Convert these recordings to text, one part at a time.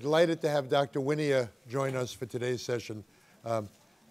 Delighted to have Dr. Wynia join us for today's session. Um,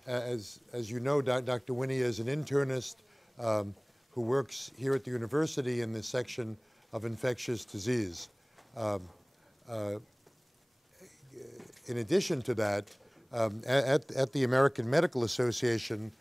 as, as you know, Dr. Wynia is an internist um, who works here at the university in the section of infectious disease. Um, uh, in addition to that, um, at, at the American Medical Association,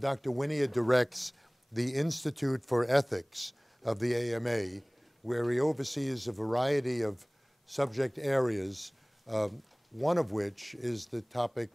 Dr. Wynia directs the Institute for Ethics of the AMA, where he oversees a variety of subject areas, um, one of which is the topic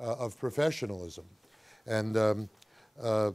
uh, of professionalism. And um, uh,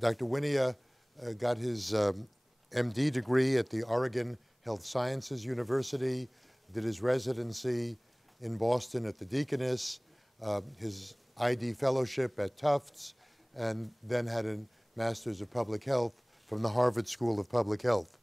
Dr. Wynia uh, got his um, MD degree at the Oregon Health Sciences University, did his residency in Boston at the Deaconess, uh, his ID fellowship at Tufts, and then had a Master's of Public Health from the Harvard School of Public Health.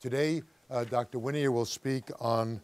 Today, uh, Dr. Wynia will speak on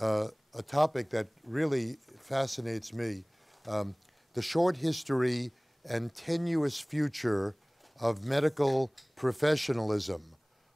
uh, a topic that really fascinates me, um, the short history and tenuous future of medical professionalism.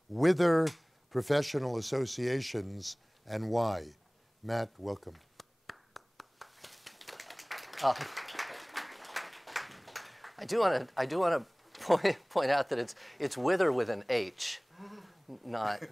Whither professional associations and why? Matt, welcome. Uh, I do want to. I do want to point point out that it's it's wither with an H, not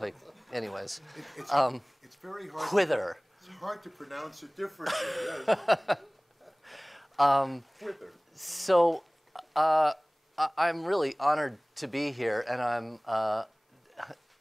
like. Anyways, it, it's, um, it's very hard. Whither. To, it's hard to pronounce it differently. Yes. um, Whither. So, uh, I'm really honored to be here, and I'm uh,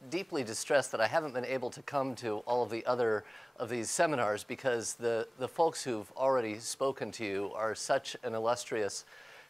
deeply distressed that I haven't been able to come to all of the other of these seminars because the, the folks who've already spoken to you are such an illustrious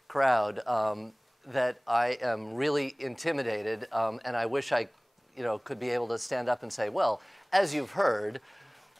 crowd um, that I am really intimidated um, and I wish I you know, could be able to stand up and say, well, as you've heard,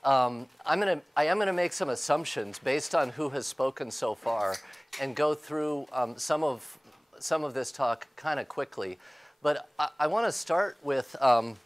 um, I'm gonna, I am going to make some assumptions based on who has spoken so far and go through um, some, of, some of this talk kind of quickly. But I, I want to start with, um,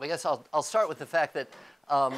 I guess I'll, I'll start with the fact that um,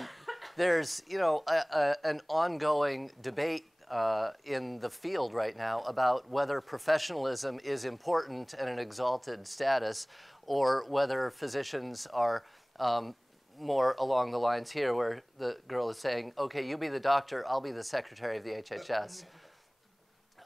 there's, you know, a, a, an ongoing debate uh, in the field right now about whether professionalism is important and an exalted status or whether physicians are um, more along the lines here where the girl is saying, okay, you be the doctor, I'll be the secretary of the HHS.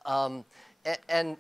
Um, and, and,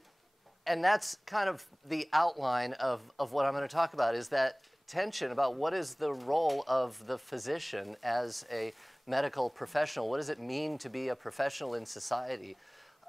and that's kind of the outline of, of what I'm going to talk about is that tension about what is the role of the physician as a medical professional. What does it mean to be a professional in society?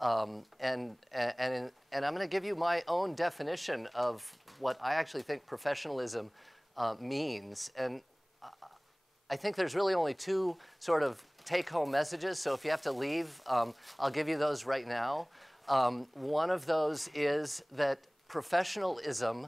Um, and, and, and I'm going to give you my own definition of what I actually think professionalism uh, means. And I think there's really only two sort of take-home messages. So if you have to leave, um, I'll give you those right now. Um, one of those is that professionalism,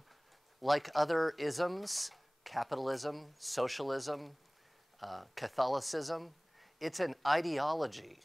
like other isms, capitalism, socialism, uh, Catholicism, it's an ideology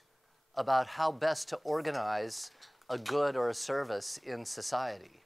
about how best to organize a good or a service in society.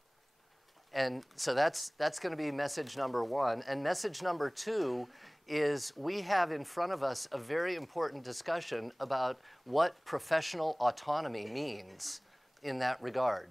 And so that's, that's going to be message number one. And message number two is we have in front of us a very important discussion about what professional autonomy means in that regard.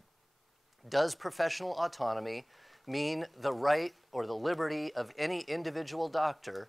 Does professional autonomy mean the right or the liberty of any individual doctor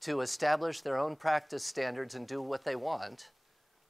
to establish their own practice standards and do what they want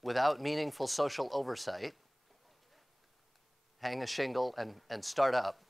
without meaningful social oversight, hang a shingle and, and start up?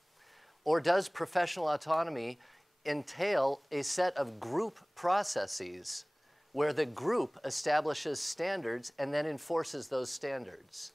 Or does professional autonomy entail a set of group processes where the group establishes standards and then enforces those standards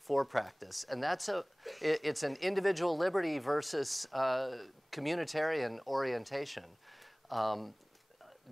for practice? And that's a, it, it's an individual liberty versus uh, communitarian orientation. Um,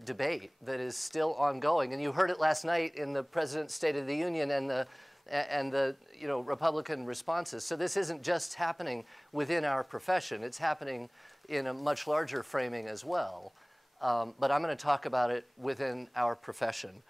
debate that is still ongoing. And you heard it last night in the President's State of the Union and the, and the you know, Republican responses. So this isn't just happening within our profession, it's happening in a much larger framing as well. Um, but I'm going to talk about it within our profession.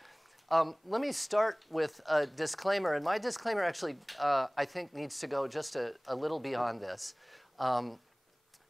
Um, let me start with a disclaimer, and my disclaimer actually, uh, I think, needs to go just a, a little beyond this. Um,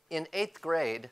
in eighth grade,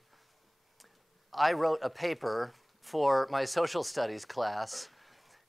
I wrote a paper for my social studies class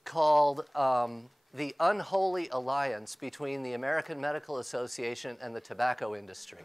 called um, The Unholy Alliance Between the American Medical Association and the Tobacco Industry.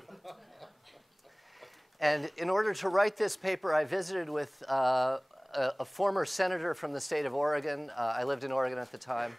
and in order to write this paper, I visited with uh, a, a, former senator from the state of Oregon. Uh, I lived in Oregon at the time.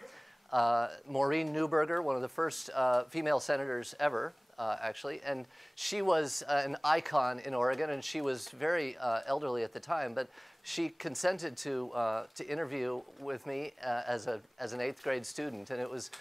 Uh, Maurine Neuberger, one of the first uh, female senators ever, uh, actually, and she was uh, an icon in Oregon, and she was very elderly at the time, but she consented to, to interview with me as, a, as an eighth grade student, and it was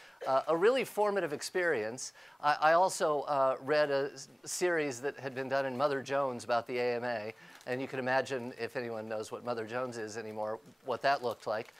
a really formative experience. I, I also read a series that had been done in Mother Jones about the AMA, and you can imagine, if anyone knows what Mother Jones is anymore, what that looked like.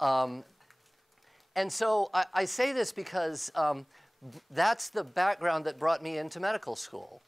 Um, and so I, I, say this because um, that's the background that brought me into medical school.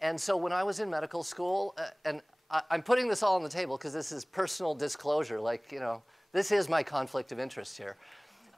And so when I was in medical school, uh, and I, am putting this all on the table because this is personal disclosure, like, you know, this is my conflict of interest here.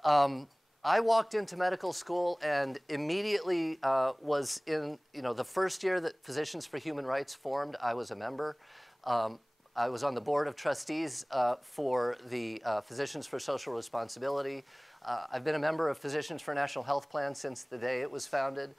Um, I walked into medical school and immediately uh, was in, you know, the first year that Physicians for Human Rights formed, I was a member. Um, I was on the board of trustees uh, for the uh, Physicians for Social Responsibility. Uh, I've been a member of Physicians for National Health Plan since the day it was founded.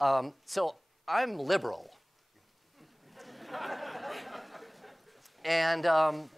Um, so I'm liberal. And um,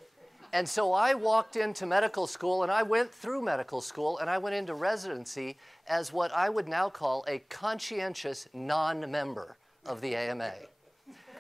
and so I walked into medical school and I went through medical school and I went into residency as what I would now call a conscientious non member of the AMA,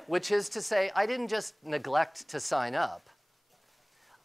which is to say, I didn't just neglect to sign up.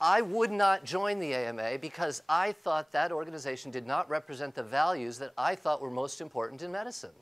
I would not join the AMA because I thought that organization did not represent the values that I thought were most important in medicine.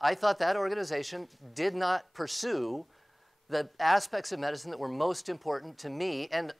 I thought that organization did not pursue the aspects of medicine that were most important to me and,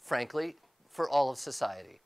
frankly, for all of society.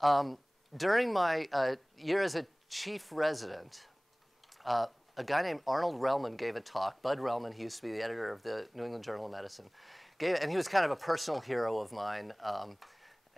Um, during my uh, year as a chief resident, uh, a guy named Arnold Relman gave a talk. Bud Relman, he used to be the editor of the New England Journal of Medicine, gave, and he was kind of a personal hero of mine. Um,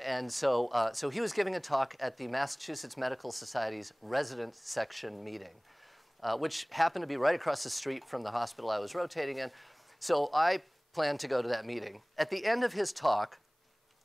and so, uh, so he was giving a talk at the Massachusetts Medical Society's resident section meeting, uh, which happened to be right across the street from the hospital I was rotating in. So I planned to go to that meeting. At the end of his talk,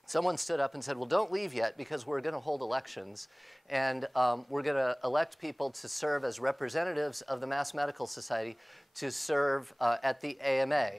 someone stood up and said, well, don't leave yet because we're going to hold elections and um, we're going to elect people to serve as representatives of the Mass Medical Society to serve uh, at the AMA.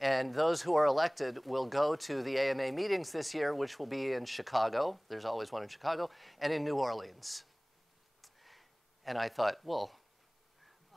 And those who are elected will go to the AMA meetings this year, which will be in Chicago. There's always one in Chicago, and in New Orleans. And I thought, well,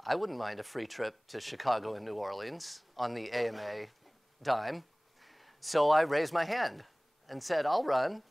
I wouldn't mind a free trip to Chicago and New Orleans on the AMA dime. So I raised my hand and said, I'll run.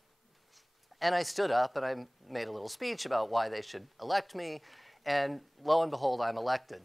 And I stood up and I made a little speech about why they should elect me. And lo and behold, I'm elected.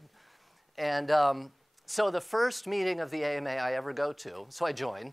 And um, so the first meeting of the AMA I ever go to, so I join.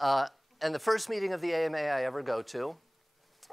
Uh, and the first meeting of the AMA I ever go to,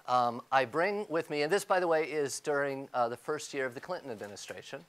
um, I bring with me, and this, by the way, is during uh, the first year of the Clinton administration.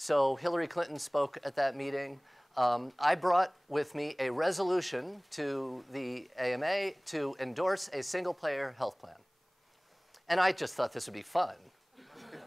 So Hillary Clinton spoke at that meeting. Um, I brought with me a resolution to the AMA to endorse a single payer health plan. And I just thought this would be fun.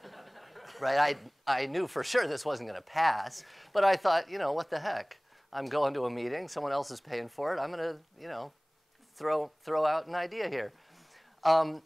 right? I, I knew for sure this wasn't going to pass, but I thought, you know, what the heck? I'm going to a meeting, someone else is paying for it. I'm going to, you know, throw, throw out an idea here. Um,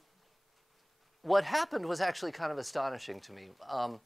what happened was actually kind of astonishing to me. Um,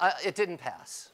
I, it didn't pass.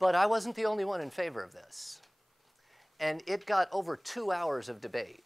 But I wasn't the only one in favor of this. And it got over two hours of debate,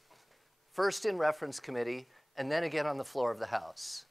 first in reference committee and then again on the floor of the House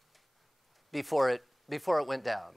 before it, before it went down.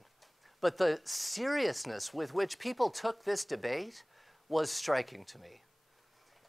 But the seriousness with which people took this debate was striking to me.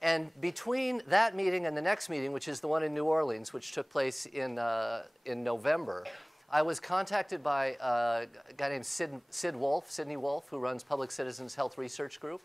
And between that meeting and the next meeting, which is the one in New Orleans, which took place in, uh, in November, I was contacted by uh, a guy named Sid, Sid Wolfe, Sidney Wolfe, who runs Public Citizens Health Research Group,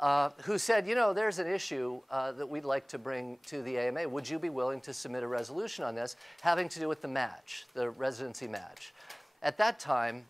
uh, who said, you know, there's an issue uh, that we'd like to bring to the AMA. Would you be willing to submit a resolution on this having to do with the match, the residency match? At that time,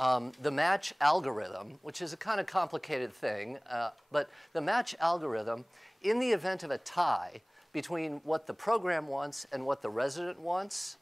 um, the match algorithm, which is a kind of complicated thing, uh, but the match algorithm, in the event of a tie between what the program wants and what the resident wants,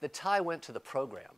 the tie went to the program.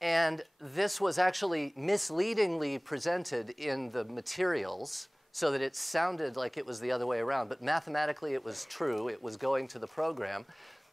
And this was actually misleadingly presented in the materials so that it sounded like it was the other way around. But mathematically, it was true. It was going to the program.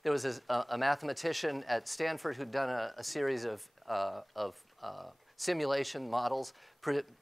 There was a, a mathematician at Stanford who'd done a, a series of, uh, of uh, simulation models,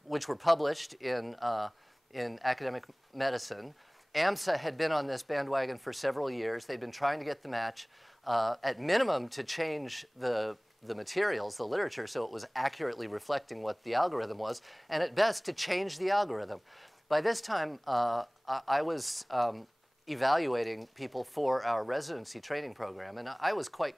which were published in, uh, in academic medicine. AMSA had been on this bandwagon for several years. They'd been trying to get the match, uh, at minimum, to change the, the materials, the literature, so it was accurately reflecting what the algorithm was, and at best, to change the algorithm. By this time, uh, I, I, was um, evaluating people for our residency training program, and I was quite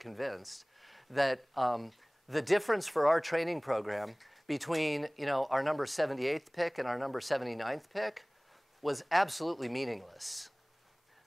convinced that um, the difference for our training program between you know, our number 78th pick and our number 79th pick was absolutely meaningless.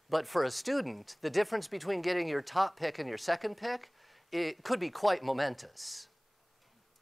But for a student, the difference between getting your top pick and your second pick, it could be quite momentous.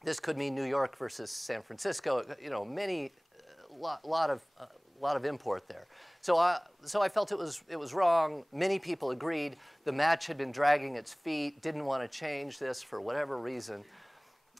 This could mean New York versus San Francisco, you know, many, uh, lot, lot, of, uh, lot of import there. So I, so I felt it was, it was wrong. Many people agreed. The match had been dragging its feet, didn't want to change this for whatever reason.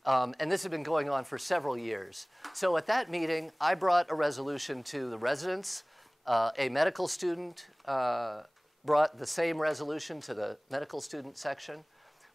Um, and this had been going on for several years. So at that meeting, I brought a resolution to the residents. Uh, a medical student uh, brought the same resolution to the medical student section.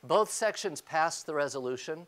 Both sections passed the resolution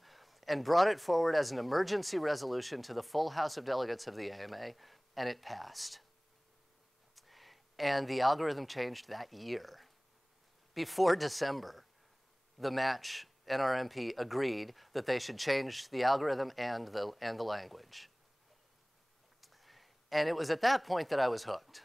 and brought it forward as an emergency resolution to the full House of Delegates of the AMA, and it passed. And the algorithm changed that year. Before December, the match NRMP agreed that they should change the algorithm and the, and the language. And it was at that point that I was hooked.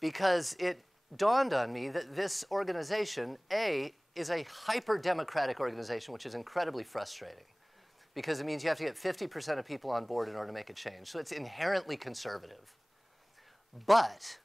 Because it dawned on me that this organization, A, is a hyper democratic organization, which is incredibly frustrating because it means you have to get 50% of people on board in order to make a change. So it's inherently conservative. But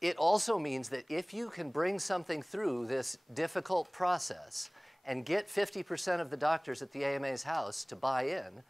it also means that if you can bring something through this difficult process and get 50% of the doctors at the AMA's house to buy in,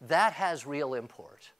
that has real import.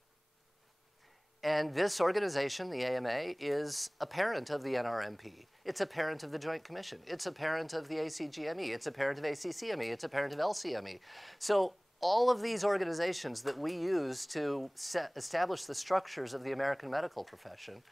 And this organization, the AMA, is a parent of the NRMP. It's a parent of the Joint Commission. It's a parent of the ACGME. It's a parent of ACCME. It's a parent of LCME. So all of these organizations that we use to establish the structures of the American medical profession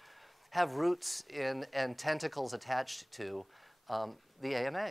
have roots in and tentacles attached to um, the AMA.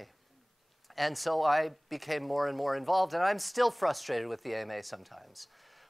And so I became more and more involved, and I'm still frustrated with the AMA sometimes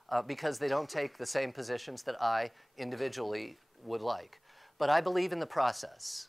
uh, because they don't take the same positions that I individually would like. But I believe in the process.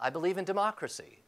I believe in democracy.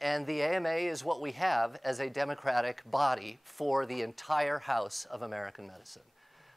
And the AMA is what we have as a democratic body for the entire house of American medicine.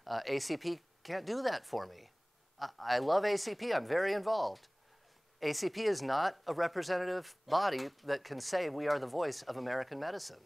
Uh, ACP can't do that for me. I love ACP, I'm very involved. ACP is not a representative body that can say we are the voice of American medicine.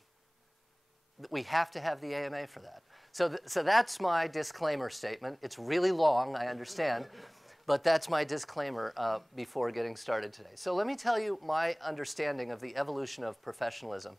We have to have the AMA for that. So, th so that's my disclaimer statement. It's really long, I understand, but that's my disclaimer uh, before getting started today. So let me tell you my understanding of the evolution of professionalism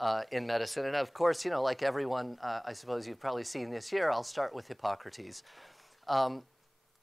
uh, in medicine. And of course, you know, like everyone, uh, I suppose you've probably seen this year, I'll start with Hippocrates. Um,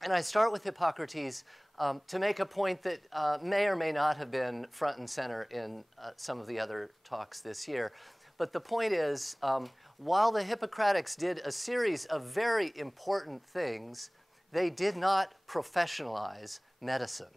and I start with Hippocrates um, to make a point that uh, may or may not have been front and center in uh, some of the other talks this year. But the point is, um, while the Hippocratics did a series of very important things, they did not professionalize medicine.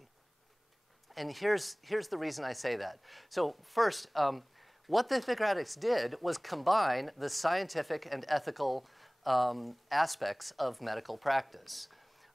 And here's, here's the reason I say that. So first, um, what the Hippocratics did was combine the scientific and ethical um, aspects of medical practice.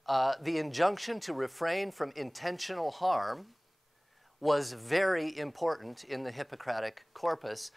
Uh, the injunction to refrain from intentional harm was very important in the Hippocratic corpus,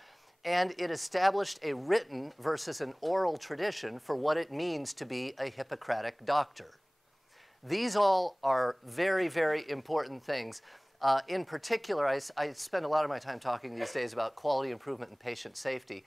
and it established a written versus an oral tradition for what it means to be a Hippocratic doctor. These all are very, very important things. Uh, in particular, I, I, spend a lot of my time talking these days about quality improvement and patient safety.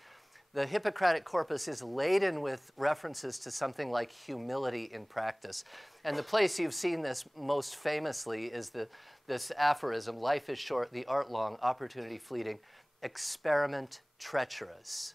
The Hippocratic corpus is laden with references to something like humility in practice. And the place you've seen this most famously is the, this aphorism, life is short, the art long, opportunity fleeting, experiment treacherous.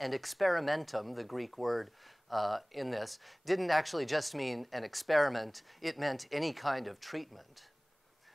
And experimentum, the Greek word uh, in this, didn't actually just mean an experiment, it meant any kind of treatment.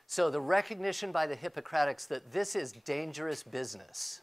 So the recognition by the Hippocratics that this is dangerous business,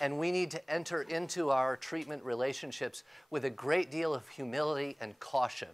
and we need to enter into our treatment relationships with a great deal of humility and caution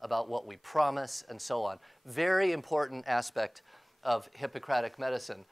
about what we promise and so on. Very important aspect of Hippocratic medicine.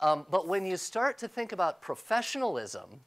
Um, but when you start to think about professionalism,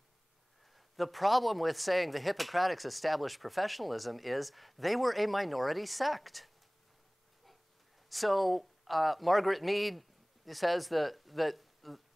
the problem with saying the Hippocratics established professionalism is they were a minority sect. so uh, Margaret Mead says that, that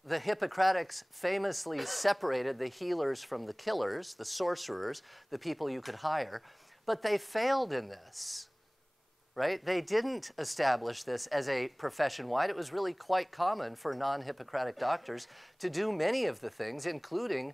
the Hippocratics famously separated the healers from the killers, the sorcerers, the people you could hire, but they failed in this. Right? They didn't establish this as a profession wide. It was really quite common for non Hippocratic doctors to do many of the things, including,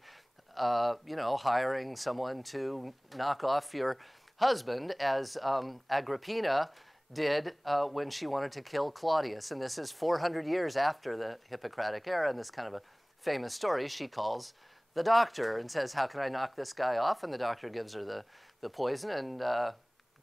uh, you know, hiring someone to knock off your husband, as um, Agrippina did uh, when she wanted to kill Claudius. And this is 400 years after the Hippocratic era, and this kind of a famous story. She calls the doctor and says, How can I knock this guy off? And the doctor gives her the, the poison, and uh,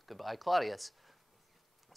goodbye, Claudius.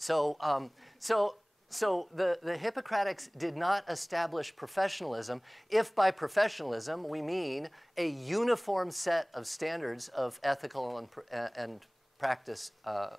So, um, so, so the, the Hippocratics did not establish professionalism, if by professionalism we mean a uniform set of standards of ethical and, and practice uh,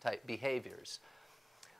type behaviors.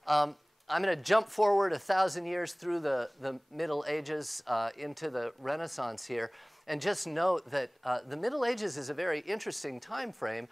Um, I'm going to jump forward a thousand years through the, the Middle Ages uh, into the Renaissance here, and just note that uh, the Middle Ages is a very interesting time frame,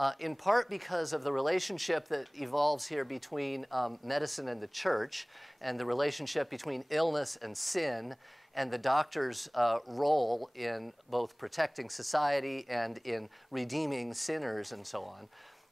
uh, in part because of the relationship that evolves here between um, medicine and the church, and the relationship between illness and sin, and the doctor's uh, role in both protecting society and in redeeming sinners and so on.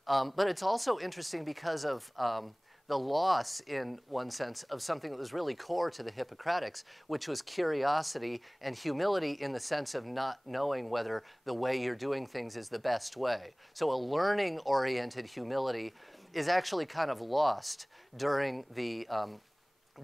Um, but it's also interesting because of um, the loss, in one sense, of something that was really core to the Hippocratics, which was curiosity and humility in the sense of not knowing whether the way you're doing things is the best way. So a learning oriented humility is actually kind of lost during the. Um,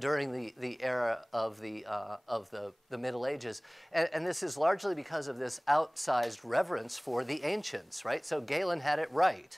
during the, the era of the, uh, of the, the Middle Ages. And, and this is largely because of this outsized reverence for the ancients, right? So Galen had it right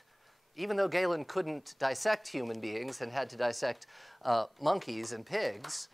even though Galen couldn't dissect human beings and had to dissect uh, monkeys and pigs,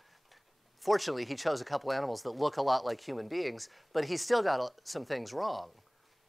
fortunately he chose a couple animals that look a lot like human beings, but he still got some things wrong,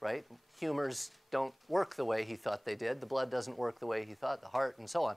right? Humors don't work the way he thought they did. The blood doesn't work the way he thought, the heart, and so on.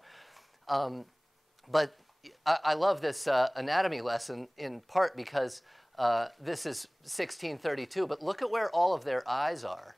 Um, but I, I, love this uh, anatomy lesson in part because uh, this is 1632, but look at where all of their eyes are.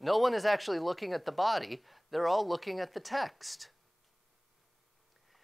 No one is actually looking at the body they're all looking at the text,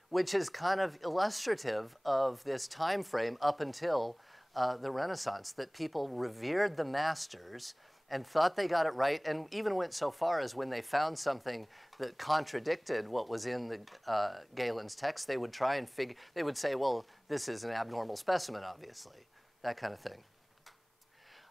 which is kind of illustrative of this time frame up until uh, the Renaissance, that people revered the masters and thought they got it right, and even went so far as when they found something that contradicted what was in the uh, Galen's text, they would try and figure, they would say, well, this is an abnormal specimen, obviously, that kind of thing.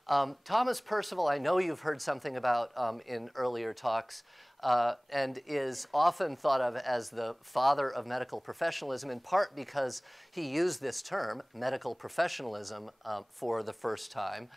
Um, Thomas Percival, I know you've heard something about um, in earlier talks uh, and is often thought of as the father of medical professionalism, in part because he used this term, medical professionalism, uh, for the first time.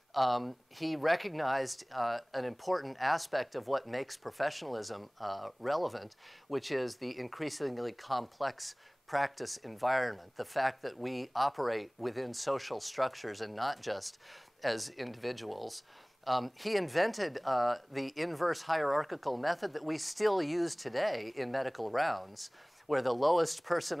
Um, he recognized uh, an important aspect of what makes professionalism uh, relevant, which is the increasingly complex practice environment, the fact that we operate within social structures and not just as individuals. Um, he invented uh, the inverse hierarchical method that we still use today in medical rounds, where the lowest person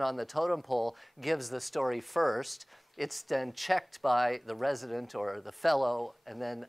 on the totem pole gives the story first. It's then checked by the resident or the fellow, and then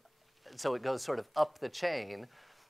so it goes sort of up the chain,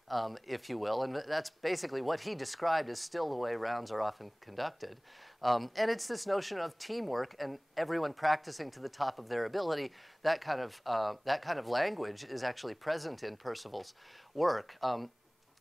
um, if you will. And that's basically what he described as still the way rounds are often conducted. Um, and it's this notion of teamwork and everyone practicing to the top of their ability. That kind of, uh, that kind of language is actually present in Percival's work. Um,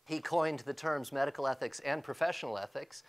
he coined the terms medical ethics and professional ethics,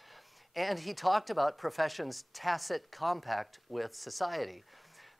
and he talked about professions' tacit compact with society.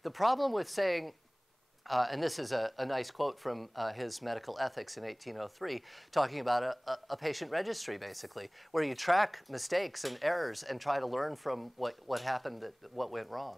The problem with saying uh, and this is a, a nice quote from uh, his medical ethics in 1803, talking about a, a, patient registry, basically, where you track mistakes and errors and try to learn from what, what happened, what went wrong.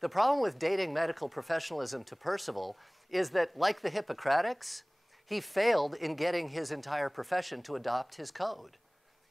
The problem with dating medical professionalism to Percival is that, like the Hippocratics, he failed in getting his entire profession to adopt his code.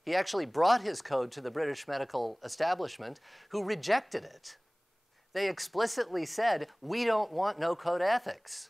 He actually brought his code to the British medical establishment, who rejected it they explicitly said, we don't want no code ethics.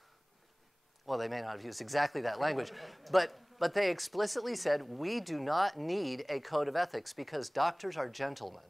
Well, they may not have used exactly that language, but, but they explicitly said, we do not need a code of ethics because doctors are gentlemen.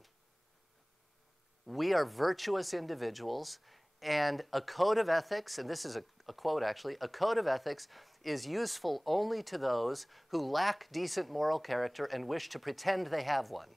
We are virtuous individuals, and a code of ethics, and this is a, a quote actually, a code of ethics is useful only to those who lack decent moral character and wish to pretend they have one.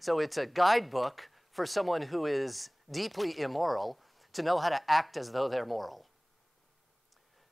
So it's a guidebook for someone who is deeply immoral to know how to act as though they're moral.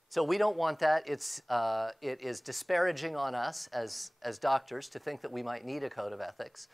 So we don't want that. It's, uh, it is disparaging on us as, as doctors to think that we might need a code of ethics.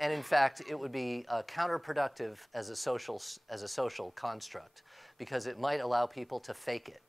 And in fact, it would be uh, counterproductive as a, social, as a social construct because it might allow people to fake it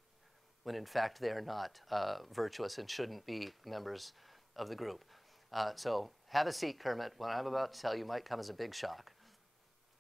when in fact they are not uh, virtuous and shouldn't be members of the group. Uh, so have a seat, Kermit. What I'm about to tell you might come as a big shock.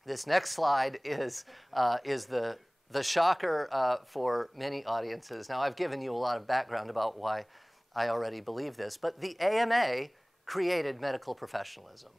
This next slide is, uh, is the the shocker uh, for many audiences. Now, I've given you a lot of background about why I already believe this, but the AMA created medical professionalism.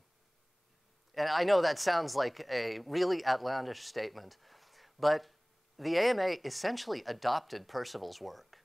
And I know that sounds like a really outlandish statement, but the AMA essentially adopted Percival's work,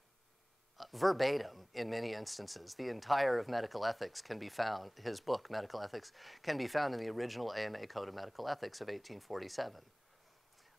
verbatim in many instances. The entire of medical ethics can be found, his book, Medical Ethics, can be found in the original AMA Code of Medical Ethics of 1847.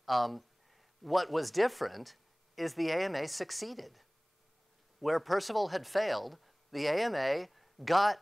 Um, what was different is the AMA succeeded. Where Percival had failed, the AMA got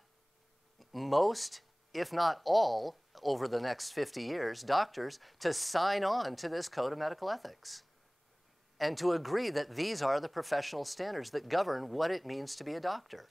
most, if not all, over the next 50 years, doctors to sign on to this code of medical ethics and to agree that these are the professional standards that govern what it means to be a doctor.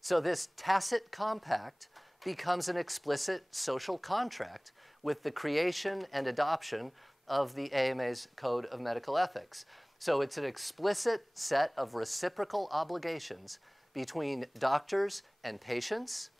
So this tacit compact becomes an explicit social contract with the creation and adoption of the AMA's Code of Medical Ethics. So it's an explicit set of reciprocal obligations between doctors and patients.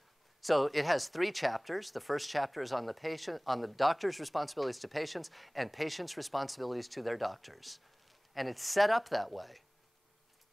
So it has three chapters. The first chapter is on the patient, on the doctor's responsibilities to patients and patients' responsibilities to their doctors. And it's set up that way.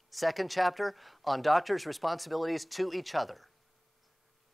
Second chapter on doctors' responsibilities to each other.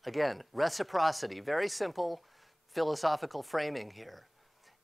Again, reciprocity, very simple philosophical framing here.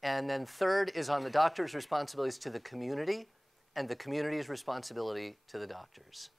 And then third is on the doctor's responsibilities to the community and the community's responsibility to the doctors.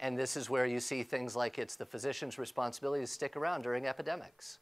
And this is where you see things like it's the physician's responsibility to stick around during epidemics,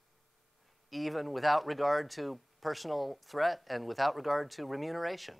even without regard to personal threat and without regard to remuneration.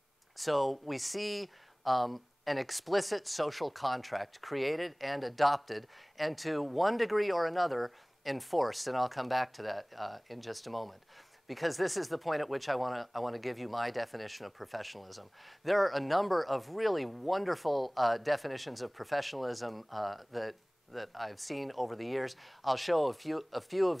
So we see um, an explicit social contract created and adopted, and to one degree or another, enforced. And I'll come back to that uh, in just a moment because this is the point at which I want to I want to give you my definition of professionalism. There are a number of really wonderful uh, definitions of professionalism uh, that that I've seen over the years. I'll show a few a few of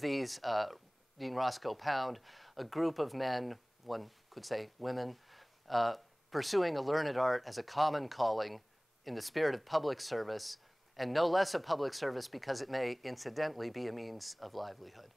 these. Uh, Dean Roscoe Pound, a group of men, one could say women, uh, pursuing a learned art as a common calling in the spirit of public service, and no less a public service because it may incidentally be a means of livelihood.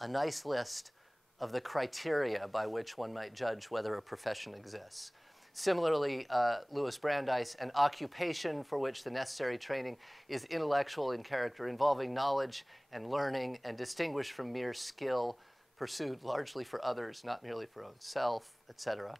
A nice list of the criteria by which one might judge whether a profession exists. Similarly, uh, Louis Brandeis, an occupation for which the necessary training is intellectual in character, involving knowledge and learning and distinguished from mere skill, pursued largely for others, not merely for oneself, etc.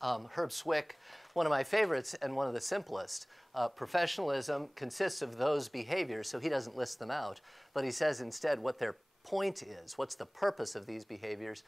Um, Herb Swick, one of my favorites and one of the simplest. Uh, professionalism consists of those behaviors, so he doesn't list them out, but he says instead what they're point is, what's the purpose of these behaviors,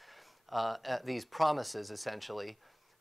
uh, uh, these promises essentially.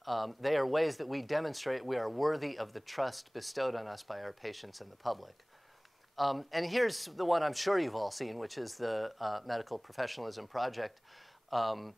Um, they are ways that we demonstrate we are worthy of the trust bestowed on us by our patients and the public. Um, and here's the one I'm sure you've all seen, which is the uh, Medical Professionalism Project um,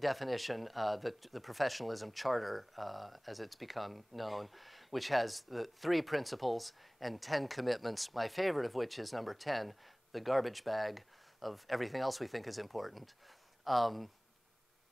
definition, uh, the, the, Professionalism Charter, uh, as it's become known, which has the three principles and 10 commitments, my favorite of which is number 10, the garbage bag of everything else we think is important. Um,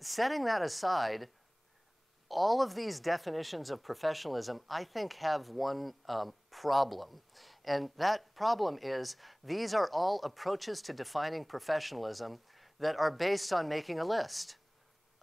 setting that aside, all of these definitions of professionalism, I think, have one um, problem. And that problem is these are all approaches to defining professionalism that are based on making a list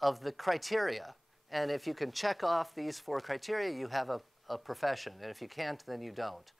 of the criteria. And if you can check off these four criteria, you have a, a profession. And if you can't, then you don't.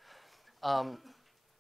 Um,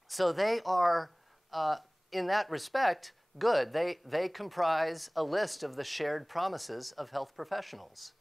so they are uh, in that respect, good. They, they comprise a list of the shared promises of health professionals.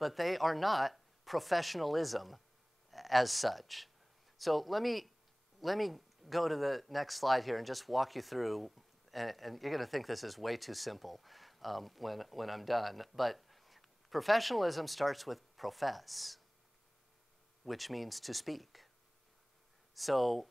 But they are not professionalism as such. So let me, let me go to the next slide here and just walk you through, and, and you're going to think this is way too simple um, when, when I'm done. But professionalism starts with profess, which means to speak. So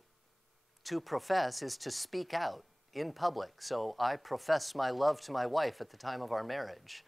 to profess is to speak out in public. So I profess my love to my wife at the time of our marriage.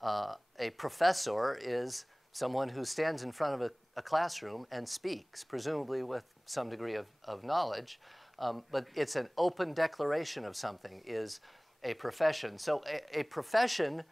Uh, a professor is someone who stands in front of a, a, classroom and speaks, presumably with some degree of, of knowledge, um, but it's an open declaration of something, is a profession. So a, a profession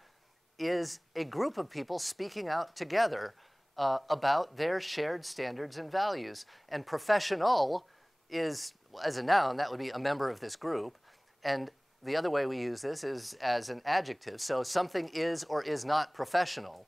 is a group of people speaking out together uh, about their shared standards and values. And professional is, as a noun, that would be a member of this group. And the other way we use this is as an adjective. So something is or is not professional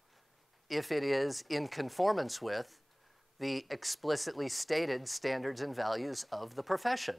if it is in conformance with the explicitly stated standards and values of the profession.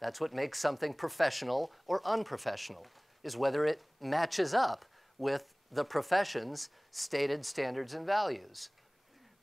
That's what makes something professional or unprofessional, is whether it matches up with the profession's stated standards and values.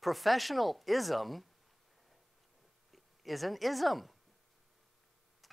Professionalism is an ism.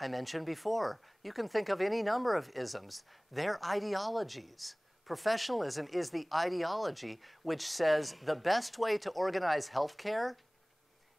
I mentioned before, you can think of any number of isms. They're ideologies. Professionalism is the ideology which says the best way to organize healthcare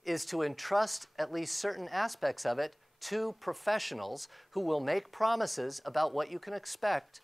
is to entrust at least certain aspects of it to professionals who will make promises about what you can expect,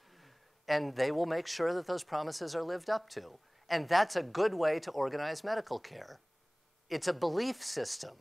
and they will make sure that those promises are lived up to. And that's a good way to organize medical care. It's a belief system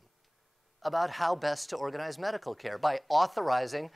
about how best to organize medical care by authorizing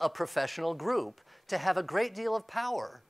a professional group to have a great deal of power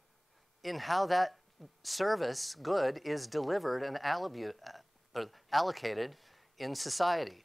in how that service good is delivered and uh, allocated in society.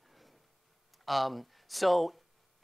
Um, so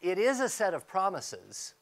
it is a set of promises,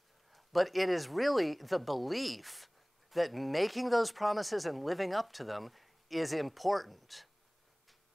but it is really the belief that making those promises and living up to them is important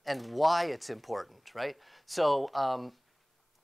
and why it's important, right? So, um,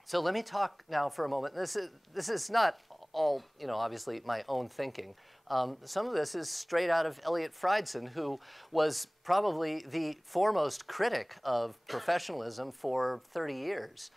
so let me talk now for a moment. This is, this is not all, you know, obviously my own thinking. Um, some of this is straight out of Eliot Freidson, who was probably the foremost critic of professionalism for 30 years.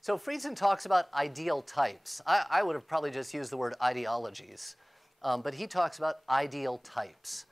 So Freidson talks about ideal types. I, I would have probably just used the word ideologies, um, but he talks about ideal types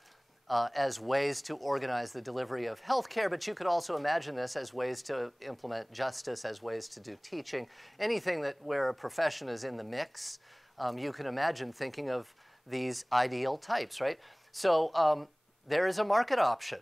uh, as ways to organize the delivery of healthcare, but you could also imagine this as ways to implement justice, as ways to do teaching, anything that where a profession is in the mix. Um, you can imagine thinking of these ideal types, right? So um, there is a market option.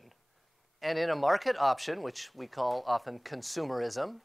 And in a market option, which we call often consumerism,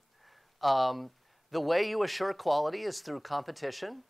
um, the way you assure quality is through competition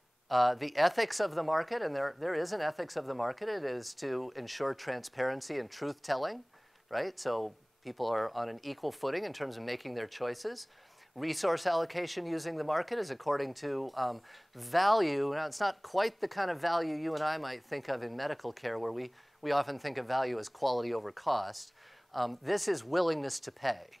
uh, the ethics of the market, and there, there is an ethics of the market, it is to ensure transparency and truth telling, right? So people are on an equal footing in terms of making their choices. Resource allocation using the market is according to um, value. Now, it's not quite the kind of value you and I might think of in medical care, where we, we often think of value as quality over cost. Um, this is willingness to pay.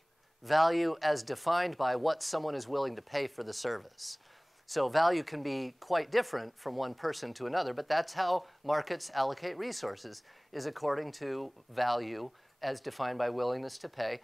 Value as defined by what someone is willing to pay for the service. So value can be quite different from one person to another, but that's how markets allocate resources, is according to value as defined by willingness to pay.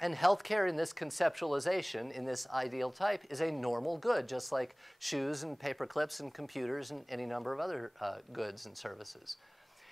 And healthcare in this conceptualization, in this ideal type, is a normal good, just like shoes and paper clips and computers and any number of other uh, goods and services.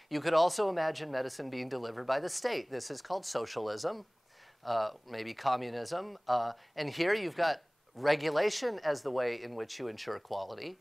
You could also imagine medicine being delivered by the state. This is called socialism, uh, maybe communism. Uh, and here you've got regulation as the way in which you ensure quality.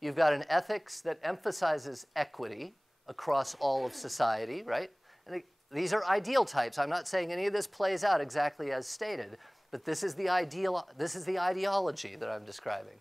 You've got an ethics that emphasizes equity across all of society, right? And these are ideal types. I'm not saying any of this plays out exactly as stated, but this is the ideal. This is the ideology that I'm describing.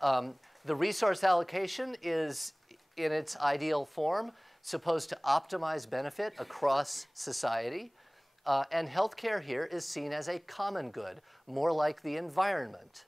Um, the resource allocation is, in its ideal form, supposed to optimize benefit across society. Uh, and healthcare here is seen as a common good, more like the environment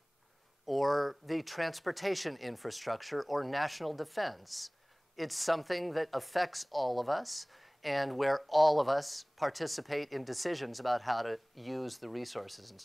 or the transportation infrastructure or national defense. It's something that affects all of us and where all of us participate in decisions about how to use the resources and,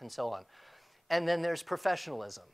and so on. And then there's professionalism.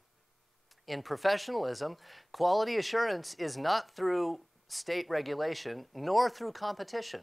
In professionalism, quality assurance is not through state regulation nor through competition.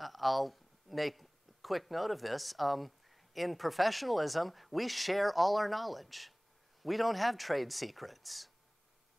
Uh, I'll make quick note of this. Um, in professionalism, we share all our knowledge. We don't have trade secrets.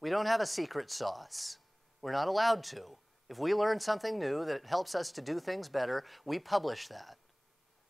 We don't have a secret sauce. We're not allowed to. If we learn something new that helps us to do things better, we publish that.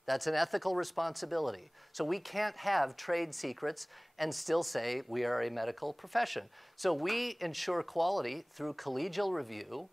That's an ethical responsibility. So we can't have trade secrets and still say we are a medical profession. So we ensure quality through collegial review.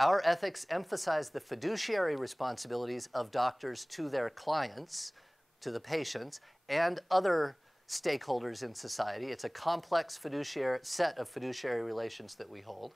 Our ethics emphasize the fiduciary responsibilities of doctors to their clients, to the patients, and other stakeholders in society. It's a complex fiduciary set of fiduciary relations that we hold.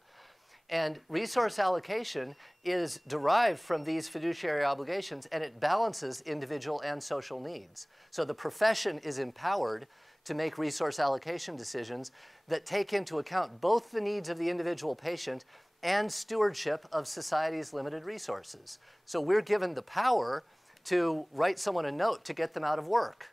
And resource allocation is derived from these fiduciary obligations and it balances individual and social needs. So the profession is empowered to make resource allocation decisions that take into account both the needs of the individual patient and stewardship of society's limited resources. So we're given the power to write someone a note to get them out of work.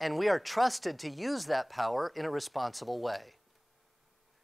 And we are trusted to use that power in a responsible way.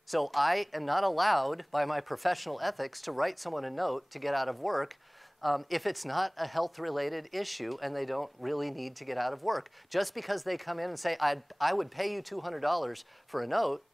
So I am not allowed by my professional ethics to write someone a note to get out of work um, if it's not a health related issue and they don't really need to get out of work. Just because they come in and say, I'd, I would pay you $200 for a note,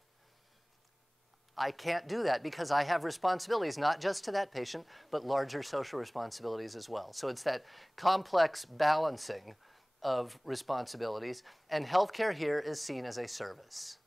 I can't do that because I have responsibilities, not just to that patient, but larger social responsibilities as well. So it's that complex balancing of responsibilities, and healthcare here is seen as a service.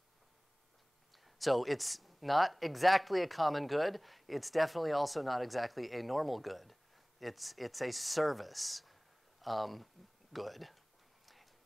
So it's not exactly a common good. It's definitely also not exactly a normal good. It's, it's a service um, good.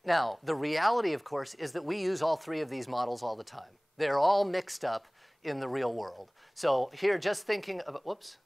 Now, the reality, of course, is that we use all three of these models all the time. They're all mixed up in the real world. So here, just thinking about, whoops,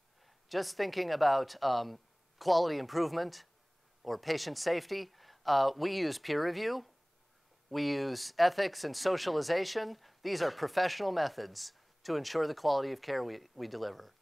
just thinking about um, quality improvement or patient safety, uh, we use peer review, we use ethics and socialization, these are professional methods to ensure the quality of care we, we deliver.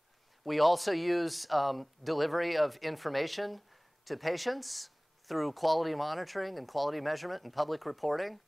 We also use um, delivery of information to patients through quality monitoring and quality measurement and public reporting.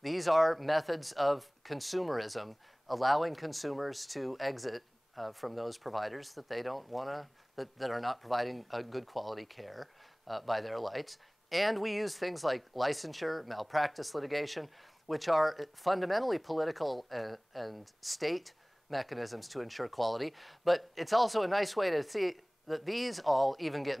These are methods of consumerism, allowing consumers to exit uh, from those providers that they don't want to, that, that are not providing a good quality care uh, by their lights. And we use things like licensure, malpractice litigation, which are fundamentally political and, and state mechanisms to ensure quality. But it's also a nice way to see that these all even get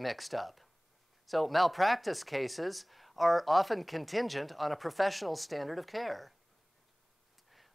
mixed up. So malpractice cases are often contingent on a professional standard of care.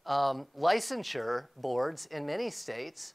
Um, licensure boards in many states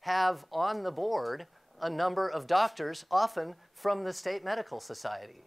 have on the board a number of doctors, often from the state medical society.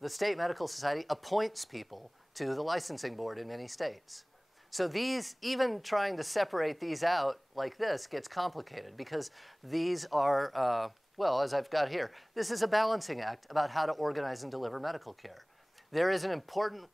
The state medical society appoints people to the licensing board in many states. So these, even trying to separate these out like this gets complicated because these are, uh, well, as I've got here, this is a balancing act about how to organize and deliver medical care. There is an important,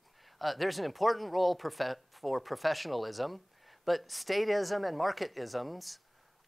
uh, there's an important role profe for professionalism, but statism and marketisms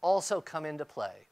also come into play.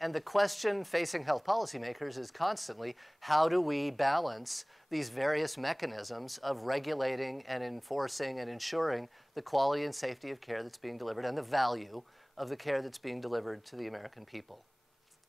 And the question facing health policymakers is constantly, how do we balance these various mechanisms of regulating and enforcing and ensuring the quality and safety of care that's being delivered and the value of the care that's being delivered to the American people.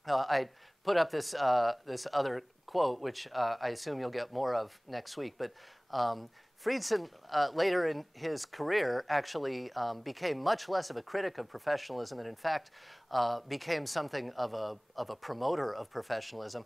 Uh, I put up this, uh, this other quote, which uh, I assume you'll get more of next week, but um, Freidson, uh, later in his career, actually um, became much less of a critic of professionalism and, in fact, uh, became something of a, of a promoter of professionalism.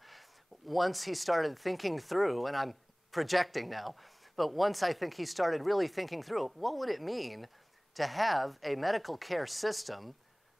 Once he started thinking through, and I'm projecting now. But once I think he started really thinking through what would it mean to have a medical care system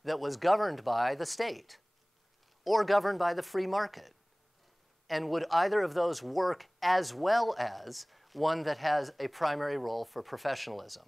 that was governed by the state or governed by the free market? And would either of those work as well as one that has a primary role for professionalism?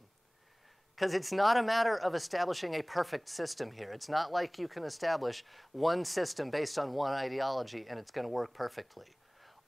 Because it's not a matter of establishing a perfect system here. It's not like you can establish one system based on one ideology and it's going to work perfectly.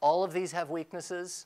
All of these have weaknesses.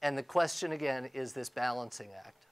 And the question again is this balancing act.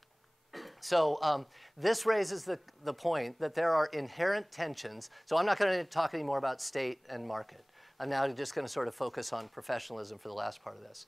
So um, this raises the, the point that there are inherent tensions. So I'm not going to talk anymore about state and market. I'm now just going to sort of focus on professionalism for the last part of this.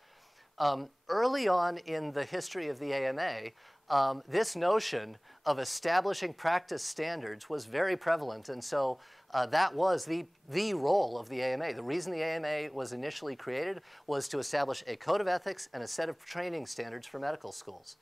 Um, early on in the history of the AMA, um, this notion of establishing practice standards was very prevalent. And so uh, that was the, the role of the AMA. The reason the AMA was initially created was to establish a code of ethics and a set of training standards for medical schools.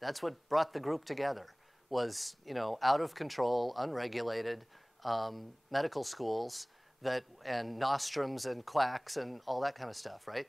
That's what brought the group together, was you know, out of control, unregulated um, medical schools that, and nostrums and quacks and all that kind of stuff, right?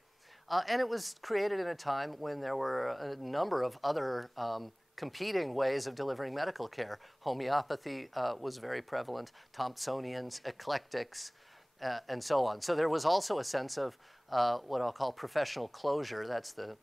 Uh, and it was created in a time when there were a number of other um, competing ways of delivering medical care. Homeopathy uh, was very prevalent, Thomsonians, eclectics, uh, and so on. So there was also a sense of uh, what I'll call professional closure. That's the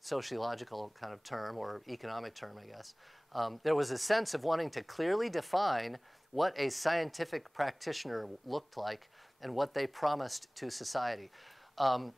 sociological kind of term or economic term, I guess. Um, there was a sense of wanting to clearly define what a scientific practitioner looked like and what they promised to society. Um,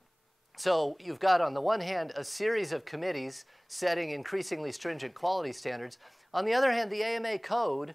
so you've got, on the one hand, a series of committees setting increasingly stringent quality standards. On the other hand, the AMA code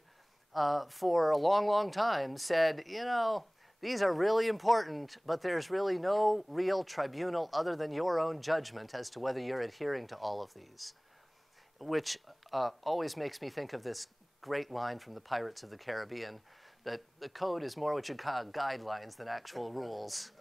uh, for a long, long time said, you know, these are really important, but there's really no real tribunal other than your own judgment as to whether you're adhering to all of these, which uh, always makes me think of this great line from the Pirates of the Caribbean that the code is more what you call guidelines than actual rules.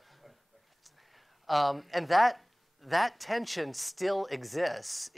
Um, and that, that tension still exists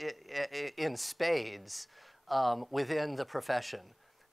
in spades um, within the profession.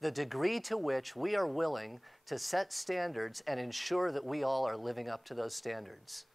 The degree to which we are willing to set standards and ensure that we all are living up to those standards.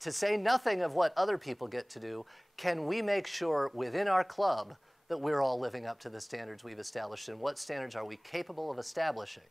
to say nothing of what other people get to do, can we make sure within our club that we're all living up to the standards we've established and what standards are we capable of establishing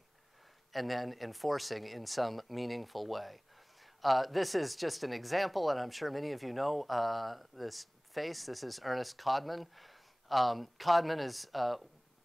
and then enforcing in some meaningful way. Uh, this is just an example, and I'm sure many of you know uh, this face. This is Ernest Codman. Um, Codman is uh,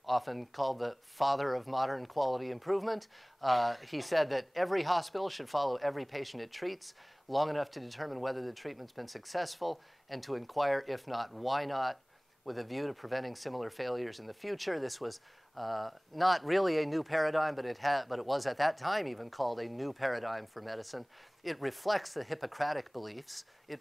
often called the father of modern quality improvement. Uh, he said that every hospital should follow every patient it treats long enough to determine whether the treatment's been successful and to inquire, if not, why not, with a view to preventing similar failures in the future. This was uh, not really a new paradigm, but it, had, but it was at that time even called a new paradigm for medicine. It reflects the Hippocratic beliefs. It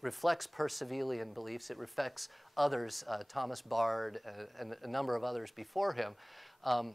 reflects Percivalian beliefs. It reflects others, uh, Thomas Bard uh, and a number of others before him. Um,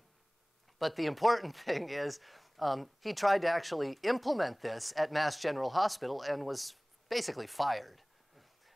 but the important thing is um, he tried to actually implement this at Mass General Hospital and was basically fired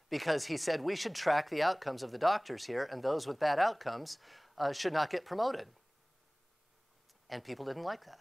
because he said we should track the outcomes of the doctors here, and those with bad outcomes uh, should not get promoted. And people didn't like that.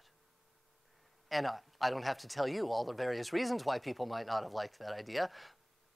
And I, I don't have to tell you all the various reasons why people might not have liked that idea,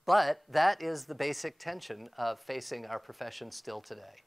but that is the basic tension of facing our profession still today.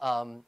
Um,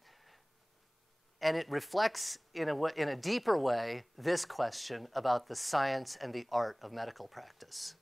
and it reflects in a, in a deeper way this question about the science and the art of medical practice.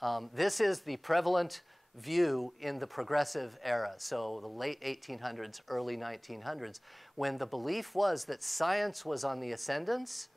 Um, this is the prevalent view in the progressive era, so the late 1800s, early 1900s, when the belief was that science was on the ascendance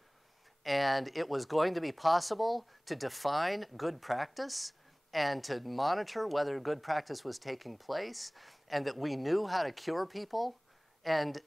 and it was going to be possible to define good practice and to monitor whether good practice was taking place and that we knew how to cure people. And,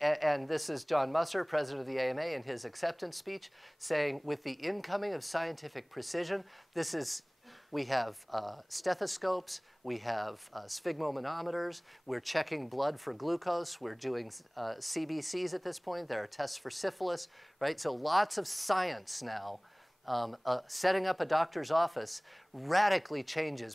and this is John Musser, president of the AMA, in his acceptance speech, saying, with the incoming of scientific precision, this is we have uh, stethoscopes, we have uh, sphygmomanometers, we're checking blood for glucose, we're doing uh, CBCs at this point, there are tests for syphilis, right? So lots of science now. Um, uh, setting up a doctor's office radically changes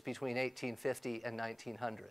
between 1850 and 1900.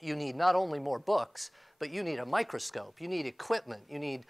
You need not only more books, but you need a microscope, you need equipment, you need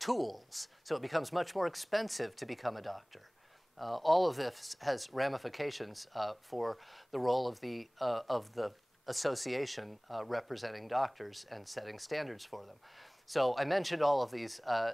tools. So it becomes much more expensive to become a doctor. Uh, all of this has ramifications uh, for the role of the, uh, of the association uh, representing doctors and setting standards for them. So I mentioned all of these uh,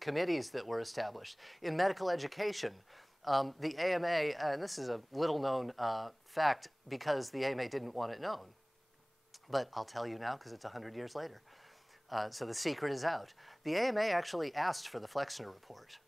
committees that were established. In medical education, um, the AMA, and this is a little known uh, fact because the AMA didn't want it known, but I'll tell you now because it's 100 years later. so the secret is out. The AMA actually asked for the Flexner report.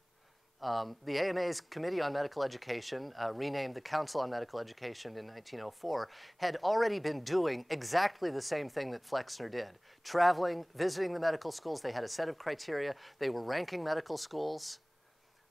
Um, the AMA's Committee on Medical Education, uh, renamed the Council on Medical Education in 1904, had already been doing exactly the same thing that Flexner did. Traveling, visiting the medical schools, they had a set of criteria. They were ranking medical schools,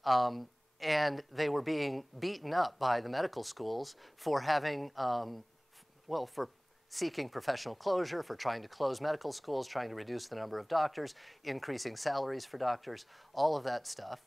um, and they were being beaten up by the medical schools for having, um, well, for seeking professional closure, for trying to close medical schools, trying to reduce the number of doctors, increasing salaries for doctors, all of that stuff.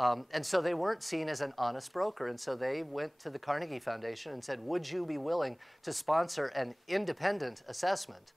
Um, and so they weren't seen as an honest broker. And so they went to the Carnegie Foundation and said, Would you be willing to sponsor an independent assessment?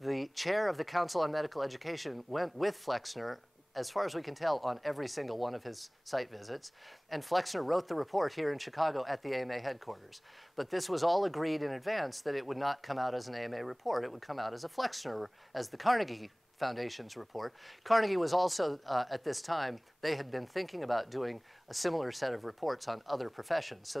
The chair of the Council on Medical Education went with Flexner as far as we can tell, on every single one of his site visits. And Flexner wrote the report here in Chicago at the AMA headquarters. But this was all agreed in advance that it would not come out as an AMA report. It would come out as a Flexner, as the Carnegie Foundation's report. Carnegie was also, uh, at this time, they had been thinking about doing a similar set of reports on other professions. So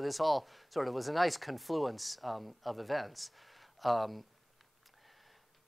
this all sort of was a nice confluence um, of events. Um,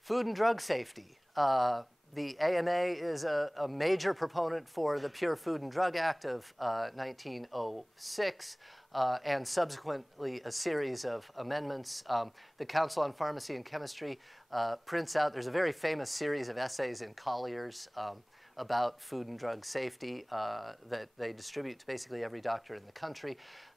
food and drug safety. Uh, the AMA is a, a, major proponent for the Pure Food and Drug Act of uh, 1906 uh, and subsequently a series of amendments. Um, the Council on Pharmacy and Chemistry uh, prints out, there's a very famous series of essays in Collier's um, about food and drug safety uh, that they distribute to basically every doctor in the country.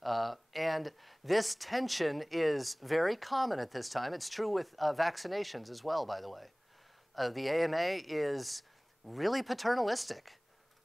Uh, and this tension is very common at this time. It's true with uh, vaccinations as well, by the way. Uh, the AMA is really paternalistic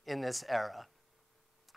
in this era.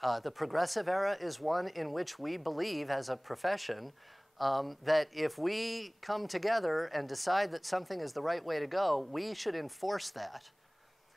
Uh, the progressive era is one in which we believe as a profession um, that if we come together and decide that something is the right way to go, we should enforce that.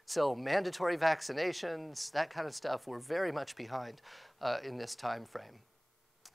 So mandatory vaccinations, that kind of stuff, we're very much behind uh, in this time frame.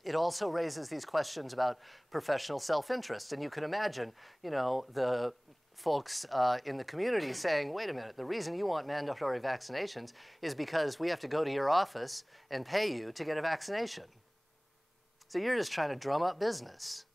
It also raises these questions about professional self-interest. And you can imagine, you know, the folks uh, in the community saying, wait a minute, the reason you want mandatory vaccinations is because we have to go to your office and pay you to get a vaccination. So you're just trying to drum up business.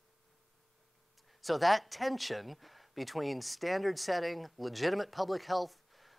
So that tension between standard setting, legitimate public health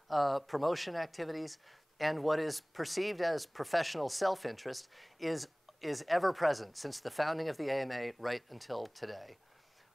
uh, promotion activities, and what is perceived as professional self-interest is, is ever present since the founding of the AMA right until today.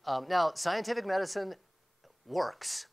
Um, now, scientific medicine works,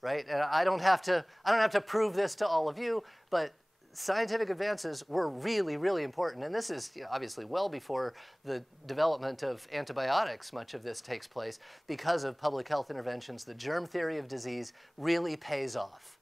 right? And I don't have to, I don't have to prove this to all of you, but scientific advances were really, really important. And this is you know, obviously well before the development of antibiotics, much of this takes place. Because of public health interventions, the germ theory of disease really pays off.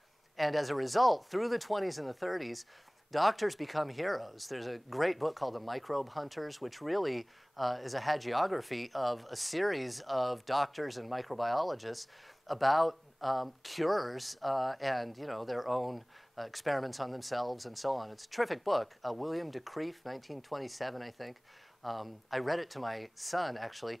And as a result, through the 20s and the 30s, doctors become heroes. There's a great book called The Microbe Hunters, which really uh, is a hagiography of a series of doctors and microbiologists about um, cures uh, and you know their own uh, experiments on themselves and so on. It's a terrific book. Uh, William de Kruif, 1927, I think. Um, I read it to my son actually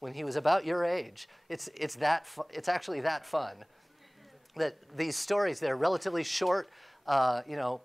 when he was about your age. It's, it's, that it's actually that fun. That these stories, they're relatively short, uh, you know,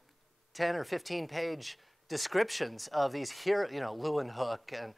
10 or 15 page descriptions of these here, you know, Leeuwenhoek and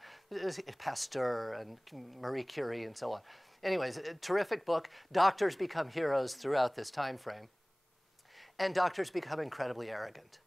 Pasteur and Marie Curie and so on. Anyways, terrific book. Doctors become heroes throughout this time frame and doctors become incredibly arrogant.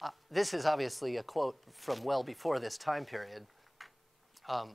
Uh, this is obviously a quote from well before this time period, um,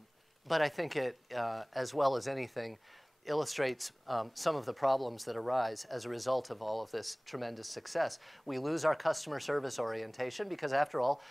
but I think it, uh, as well as anything, illustrates um, some of the problems that arise as a result of all of this tremendous success. We lose our customer service orientation because, after all,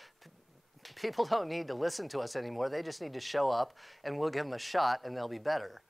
people don't need to listen to us anymore. They just need to show up, and we'll give them a shot, and they'll be better.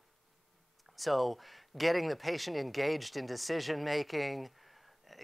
So, getting the patient engaged in decision making,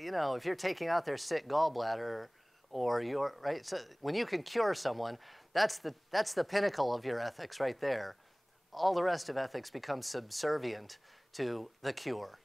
you know, if you're taking out their sick gallbladder or you're, right, so when you can cure someone, that's the, that's the pinnacle of your ethics right there. All the rest of ethics becomes subservient to the cure.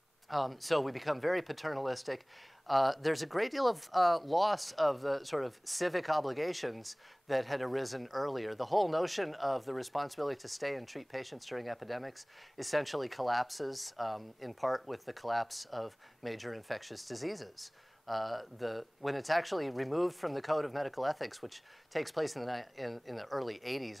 Um, so we become very paternalistic. Uh, there's a great deal of uh, loss of the sort of civic obligations that had arisen earlier. The whole notion of the responsibility to stay and treat patients during epidemics essentially collapses, um, in part with the collapse of major infectious diseases. Uh, the, when it's actually removed from the Code of Medical Ethics, which takes place in the, in, in the early 80s,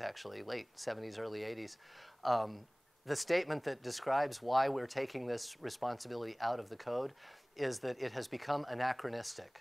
actually, late 70s, early 80s, um, the statement that describes why we're taking this responsibility out of the code is that it has become anachronistic.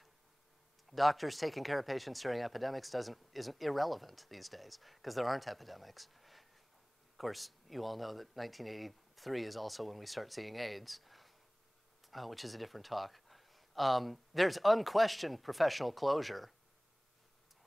Doctors taking care of patients during epidemics doesn't, isn't irrelevant these days because there aren't epidemics. Of course, you all know that 1983 is also when we start seeing AIDS, uh, which is a different talk. Um, there's unquestioned professional closure,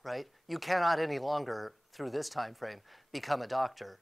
right? You cannot any longer, through this time frame, become a doctor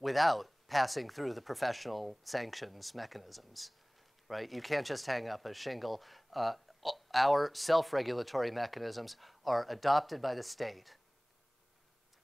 without passing through the professional sanctions mechanisms right? You can't just hang up a shingle. Uh, our self-regulatory mechanisms are adopted by the state.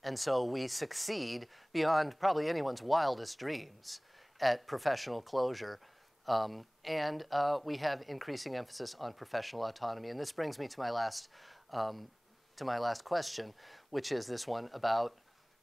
And so we succeed beyond probably anyone's wildest dreams at professional closure. Um, and uh, we have increasing emphasis on professional autonomy. And this brings me to my last, um, to my last question, which is this one about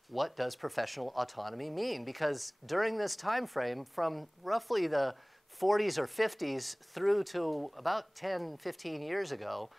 what does professional autonomy mean? Because during this time frame, from roughly the 40s or 50s through to about 10, 15 years ago,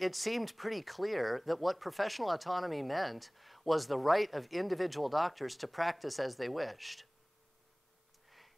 it seemed pretty clear that what professional autonomy meant was the right of individual doctors to practice as they wished.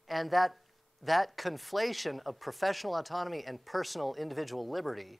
And that, that conflation of professional autonomy and personal individual liberty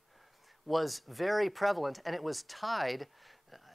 was very prevalent, and it was tied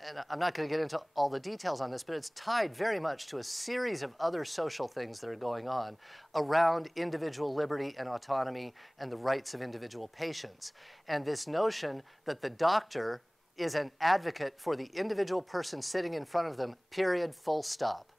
and I'm not going to get into all the details on this, but it's tied very much to a series of other social things that are going on around individual liberty and autonomy and the rights of individual patients. And this notion that the doctor is an advocate for the individual person sitting in front of them, period, full stop.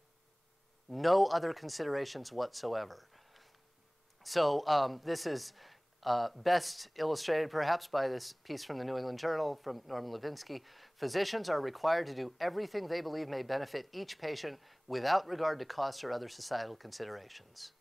No other considerations whatsoever. So um, this is uh, best illustrated perhaps by this piece from the New England Journal from Norman Levinsky. Physicians are required to do everything they believe may benefit each patient without regard to costs or other societal considerations.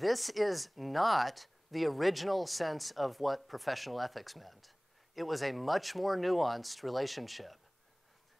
This is not the original sense of what professional ethics meant. It was a much more nuanced relationship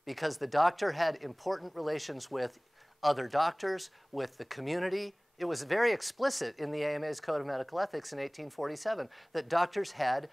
because the doctor had important relations with other doctors, with the community. It was very explicit in the AMA's Code of Medical Ethics in 1847 that doctors had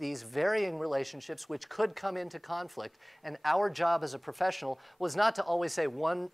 these varying relationships which could come into conflict. And our job as a professional was not to always say one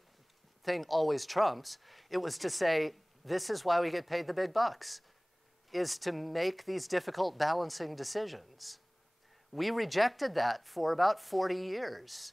thing always trumps. It was to say, this is why we get paid the big bucks, is to make these difficult balancing decisions. We rejected that for about 40 years.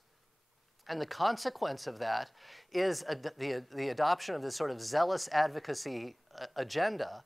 And the consequence of that is the, the adoption of this sort of zealous advocacy uh, agenda,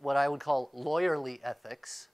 what I would call lawyerly ethics,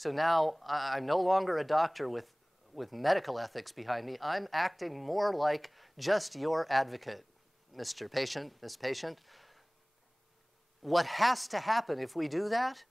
so now I'm no longer a doctor with, with medical ethics behind me. I'm acting more like just your advocate, Mr. Patient, Miss Patient. What has to happen if we do that?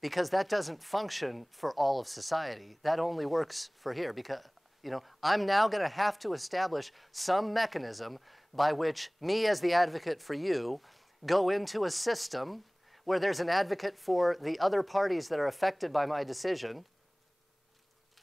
Because that doesn't function for all of society. That only works for here. Because, you know, I'm now going to have to establish some mechanism by which me as the advocate for you go into a system where there's an advocate for the other parties that are affected by my decision,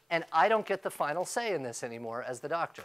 and I don't get the final say in this anymore as the doctor.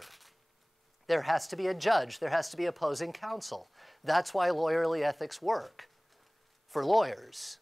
There has to be a judge, there has to be opposing counsel. That's why lawyerly ethics work for lawyers.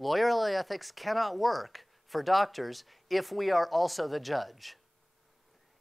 Lawyerly ethics cannot work for doctors if we are also the judge.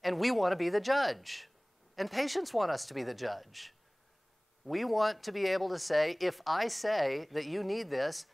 And we want to be the judge. And patients want us to be the judge. We want to be able to say, if I say that you need this,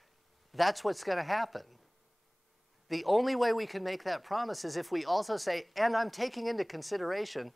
that's what's going to happen. The only way we can make that promise is if we also say, and I'm taking into consideration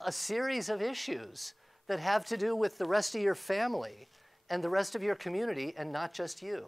a series of issues that have to do with the rest of your family and the rest of your community and not just you.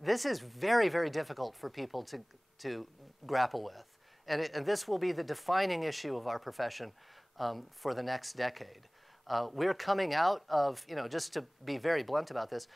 This is very, very difficult for people to, to grapple with. And, it, and this will be the defining issue of our profession um, for the next decade. Uh, we're coming out of, you know, just to be very blunt about this,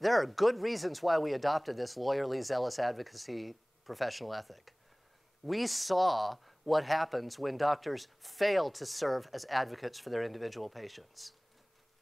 there are good reasons why we adopted this lawyerly, zealous advocacy professional ethic. We saw what happens when doctors fail to serve as advocates for their individual patients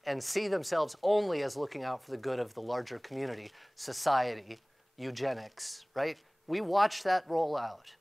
and see themselves only as looking out for the good of the larger community, society, eugenics, right? We watched that roll out.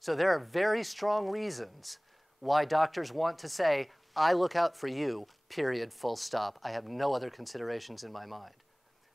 So there are very strong reasons why doctors want to say, I look out for you, period, full stop. I have no other considerations in my mind.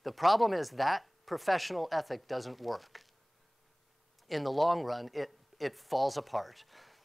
The problem is that professional ethic doesn't work. In the long run, it, it falls apart.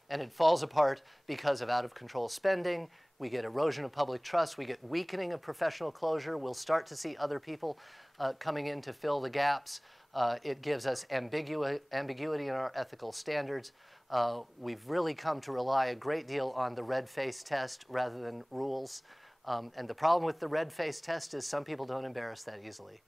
And it falls apart because of out of control spending. We get erosion of public trust. We get weakening of professional closure. We'll start to see other people uh, coming in to fill the gaps. Uh, it gives us ambigu ambiguity in our ethical standards. Uh, we've really come to rely a great deal on the red face test rather than rules. Um, and the problem with the red face test is some people don't embarrass that easily.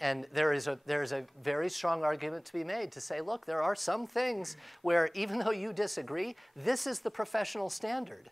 and there is, a, there is a very strong argument to be made to say, look, there are some things where even though you disagree, this is the professional standard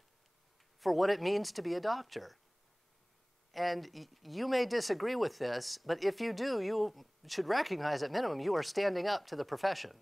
for what it means to be a doctor. And you may disagree with this, but if you do, you should recognize at minimum you are standing up to the profession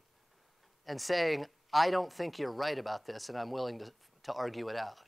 and saying, I don't think you're right about this and I'm willing to, to argue it out.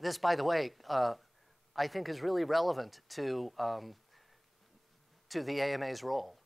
this, by the way, uh, I think is really relevant to, um, to the AMA's role.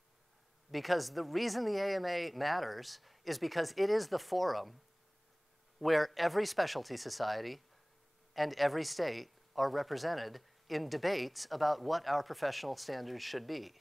Because the reason the AMA matters is because it is the forum where every specialty society and every state are represented in debates about what our professional standards should be.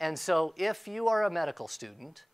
And so if you are a medical student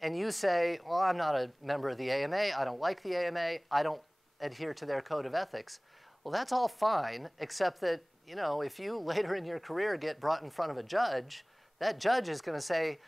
and you say, well, I'm not a member of the AMA, I don't like the AMA, I don't adhere to their code of ethics, well, that's all fine, except that, you know, if you later in your career get brought in front of a judge, that judge is going to say,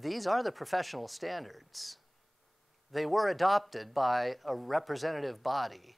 these are the professional standards. They were adopted by a representative body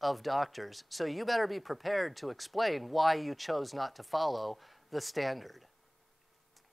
of doctors. So you better be prepared to explain why you chose not to follow the standard.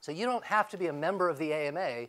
So you don't have to be a member of the AMA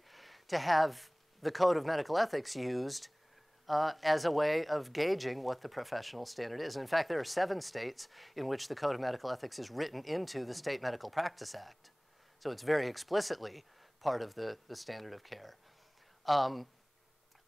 to have the Code of Medical Ethics used uh, as a way of gauging what the professional standard is. And in fact, there are seven states in which the Code of Medical Ethics is written into the State Medical Practice Act. So it's very explicitly part of the, the standard of care. Um,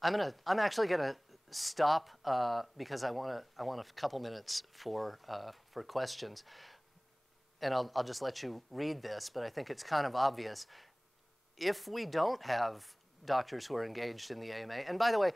I'm, gonna, I'm actually going to stop uh, because I want, to, I want a couple minutes for, uh, for questions. And I'll, I'll just let you read this, but I think it's kind of obvious. If we don't have doctors who are engaged in the AMA, and by the way,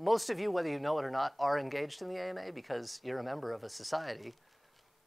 most of you, whether you know it or not, are engaged in the AMA because you're a member of a society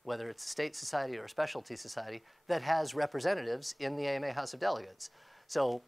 whether it's a state society or a specialty society, that has representatives in the AMA House of Delegates. So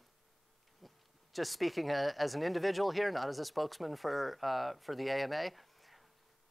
just speaking uh, as an individual here, not as a spokesman for, uh, for the AMA,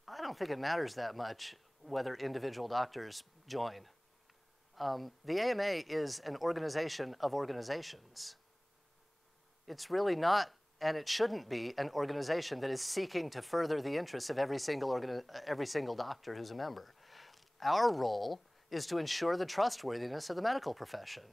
I don't think it matters that much whether individual doctors join. Um, the AMA is an organization of organizations. It's really not, and it shouldn't be, an organization that is seeking to further the interests of every single, every single doctor who's a member. Our role is to ensure the trustworthiness of the medical profession,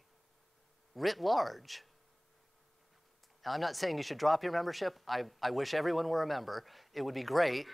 writ large. Now, I'm not saying you should drop your membership. I, I wish everyone were a member. It would be great.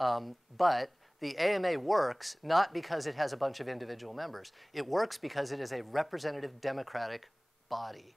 Um, but the AMA works not because it has a bunch of individual members. It works because it is a representative democratic body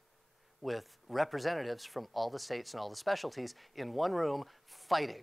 with representatives from all the states and all the specialties in one room fighting.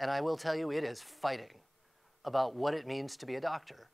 And I will tell you, it is fighting about what it means to be a doctor.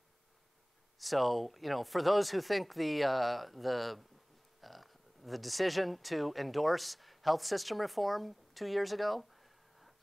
So, you know, for those who think the, uh, the, uh, the decision to endorse health system reform two years ago,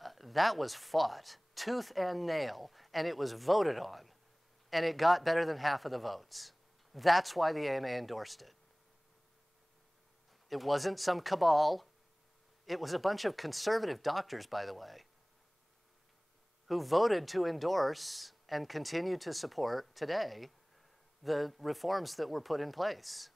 uh, that was fought tooth and nail, and it was voted on, and it got better than half of the votes. That's why the AMA endorsed it. It wasn't some cabal. It was a bunch of conservative doctors, by the way, who voted to endorse and continue to support today the reforms that were put in place.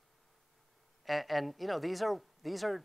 And, and, you know, these are, these are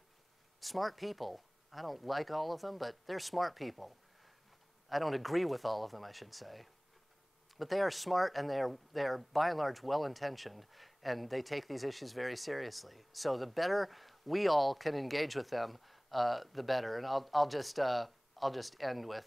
smart people. I don't like all of them, but they're smart people. I don't agree with all of them, I should say. But they are smart and they are, they are by and large well intentioned and they take these issues very seriously. So the better we all can engage with them, uh, the better. And I'll, I'll, just, uh, I'll just end with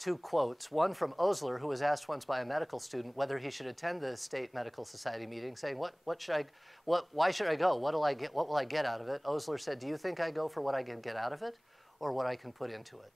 two quotes. One from Osler, who was asked once by a medical student whether he should attend the state medical society meeting, saying, "What, what should I, what, why should I go? What will I get? What will I get out of it?" Osler said, "Do you think I go for what I can get out of it, or what I can put into it?"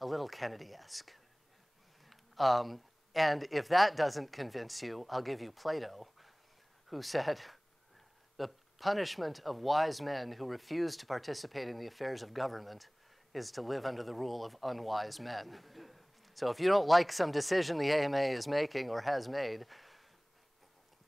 A little Kennedy-esque. Um, and if that doesn't convince you, I'll give you Plato, who said, "The punishment of wise men who refuse to participate in the affairs of government." is to live under the rule of unwise men. So if you don't like some decision the AMA is making or has made,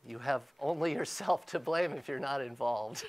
you have only yourself to blame if you're not involved.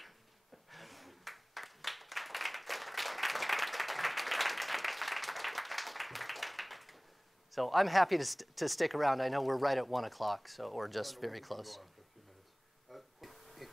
So I'm happy to, st to stick around. I know we're right at 1 o'clock, so or just very close.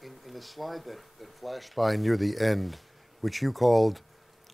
In, in the slide that, that flashed by near the end, which you called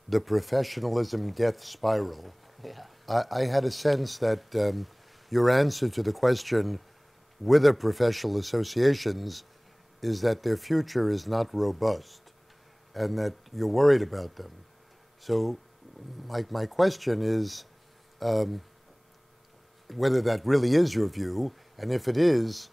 the professionalism death spiral. Yeah. I, I had a sense that um, your answer to the question with the professional associations is that their future is not robust and that you're worried about them. So, my, my question is um, whether that really is your view, and if it is,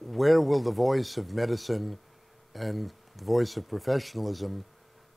where will the voice of medicine and the voice of professionalism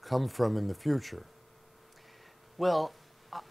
come from in the future? Well,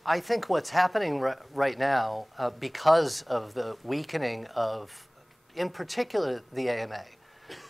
I think what's happening right now, uh, because of the weakening of, in particular, the AMA,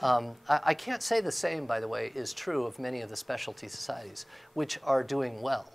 um, I, I can't say the same, by the way, is true of many of the specialty societies, which are doing well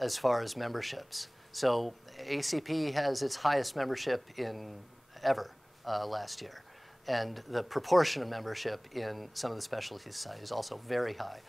as far as memberships. So ACP has its highest membership in ever uh, last year. And the proportion of membership in some of the specialty societies is also very high.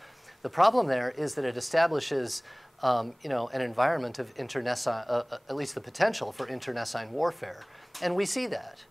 The problem there is that it establishes um, you know, an environment of internecine, uh, uh, at least the potential for internecine warfare. And we see that.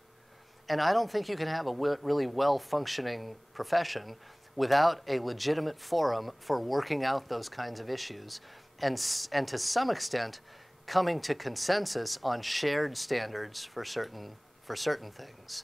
And I don't think you can have a really well functioning profession without a legitimate forum for working out those kinds of issues and, and to some extent coming to consensus on shared standards for certain, for certain things.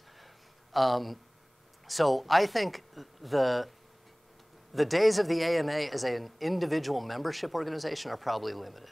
Um, so I think the, the days of the AMA as an individual membership organization are probably limited.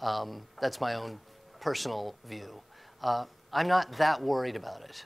Um, that's my own personal view. Uh, I'm not that worried about it.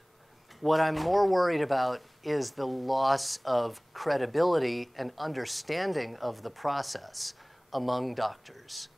What I'm more worried about is the loss of credibility and understanding of the process among doctors.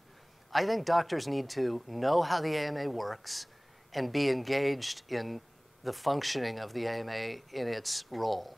I think doctors need to know how the AMA works and be engaged in the functioning of the AMA in its role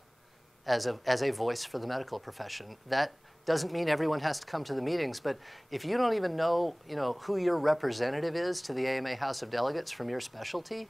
as a, as a voice for the medical profession. That doesn't mean everyone has to come to the meetings, but if you don't even know, you know who your representative is to the AMA House of Delegates from your specialty,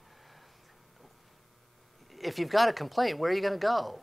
if you've got a complaint, where are you going to go?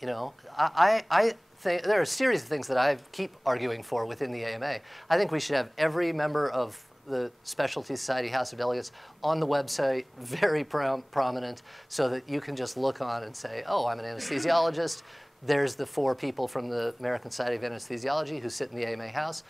You know, I, I, There are a series of things that I keep arguing for within the AMA. I think we should have every member of the Specialty Society House of Delegates on the website, very prom prominent, so that you can just look on and say, oh, I'm an anesthesiologist. There's the four people from the American Society of Anesthesiology who sit in the AMA House.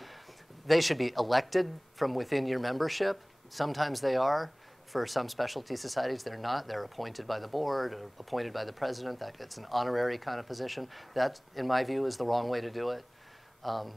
They should be elected from within your membership. Sometimes they are. For some specialty societies, they're not. They're appointed by the board or appointed by the president. That it's an honorary kind of position. That, in my view, is the wrong way to do it. Um,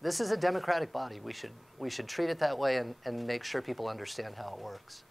this is a democratic body. We should, we should treat it that way and, and make sure people understand how it works.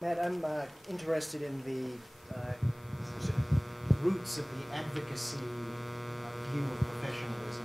Matt, I'm uh, interested in the uh, roots of the advocacy uh, view of professionalism.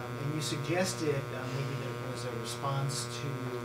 Um, and you suggested uh, maybe there was a response to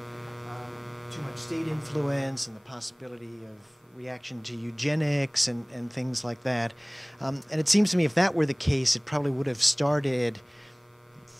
too much state influence and the possibility of reaction to eugenics and, and things like that. Um, and it seems to me if that were the case, it probably would have started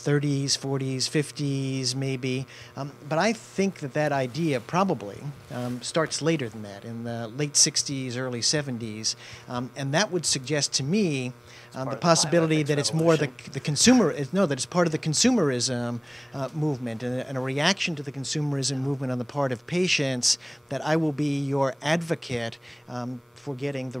30s, 40s, 50s, maybe. Um, but I think that that idea probably um, starts later than that, in the late 60s, early 70s. Um, and that would suggest to me um, the possibility that it's more the, the consumer, no, that it's part of the consumerism uh, movement and, and, a reaction to the consumerism movement on the part of patients that I will be your advocate um, for getting the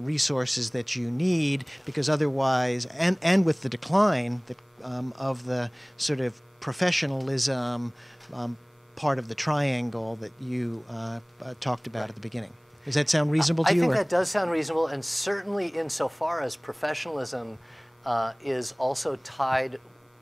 resources that you need because otherwise, and, and with the decline that um, of the sort of professionalism um, part of the triangle that you uh, uh, talked about right. at the beginning. Does that sound reasonable to I you? I think or? that does sound reasonable, and certainly insofar as professionalism uh, is also tied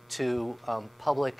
to um, public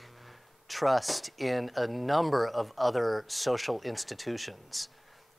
trust in a number of other social institutions,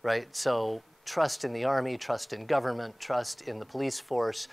right? So trust in the army, trust in government, trust in the police force.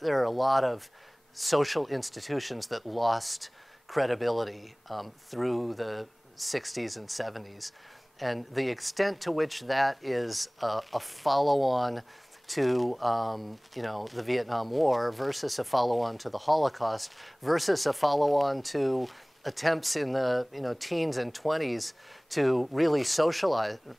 there are a lot of social institutions that lost credibility um, through the 60s and 70s. And the extent to which that is a, a follow-on to um, you know, the Vietnam War versus a follow-on to the Holocaust versus a follow-on to attempts in the you know, teens and 20s to really socialize,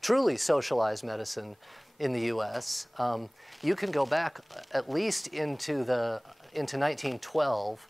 truly socialize medicine in the U.S. Um, you can go back at least into the into 1912,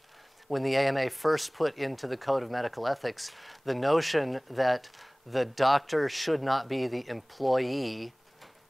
when the AMA first put into the Code of Medical Ethics the notion that the doctor should not be the employee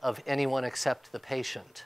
of anyone except the patient.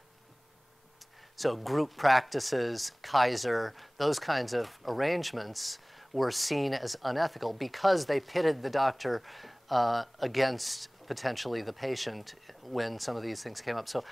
So group practices, Kaiser, those kinds of arrangements were seen as unethical because they pitted the doctor uh, against potentially the patient when some of these things came up. So,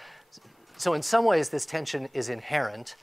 so in some ways, this tension is inherent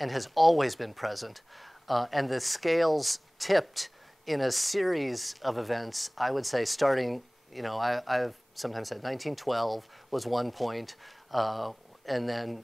and has always been present. Uh, and the scales tipped in a series of events, I would say starting, you know, I, have sometimes said 1912 was one point, uh, and then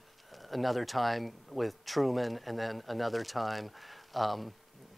another time with Truman, and then another time um,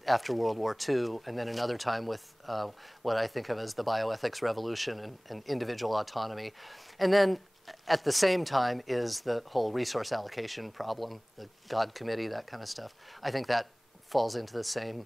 after World War II, and then another time with uh, what I think of as the bioethics revolution and, and individual autonomy. And then at the same time is the whole resource allocation problem, the God Committee, that kind of stuff. I think that falls into the same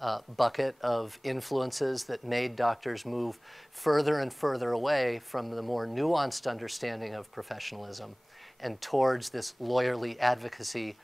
uh, bucket of influences that made doctors move further and further away from the more nuanced understanding of professionalism and towards this lawyerly advocacy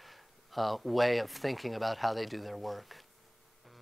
uh, way of thinking about how they do their work.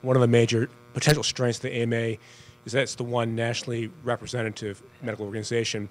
One of the major potential strengths of the AMA is that it's the one nationally representative medical organization.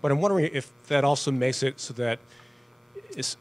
But I'm wondering if that also makes it so that it's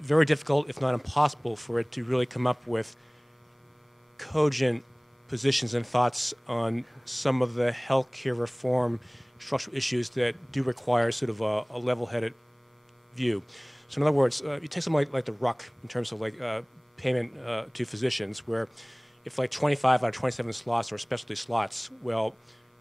very difficult, if not impossible, for it to really come up with cogent positions and thoughts on some of the healthcare reform structural issues that do require sort of a, a level-headed view. So in other words, uh, you take something like, like the RUC in terms of like uh, payment uh, to physicians, where if like 25 out of 27 slots are specialty slots, well,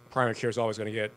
primary care is always going to get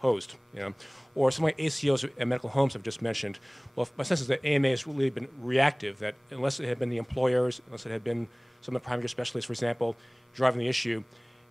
hosed, you know. Or something like ACOs and medical homes I've just mentioned. Well, my sense is that AMA has really been reactive, that unless it had been the employers, unless it had been some of the primary care specialists, for example, driving the issue,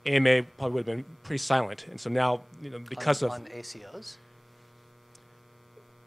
AMA probably would have been pretty silent. And so now, you know, because on, of on ACOs.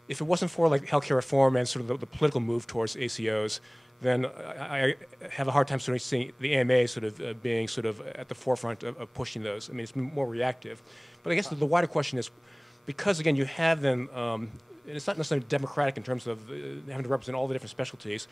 if it wasn't for like healthcare reform and sort of the, the political move towards ACOs, then I, I have a hard time sort of seeing the AMA sort of uh, being sort of at the forefront of, of pushing those. I mean, it's more reactive. But I guess the, the wider question is, because again, you have them, um, and it's not necessarily democratic in terms of uh, having to represent all the different specialties.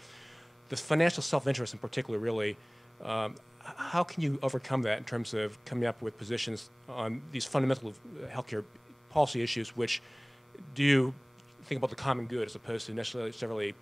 The financial self-interest, in particular, really, um, how can you overcome that in terms of coming up with positions on these fundamental healthcare policy issues, which do you think about the common good as opposed to necessarily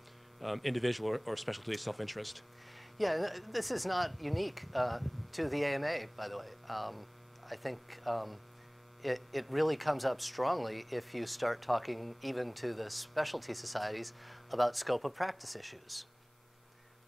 um, individual or, or specialty self-interest? Yeah, this is not unique uh, to the AMA, by the way. Um, I think um, it, it really comes up strongly if you start talking even to the specialty societies about scope of practice issues,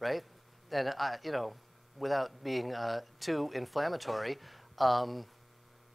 right? And I, you know, without being uh, too inflammatory, um,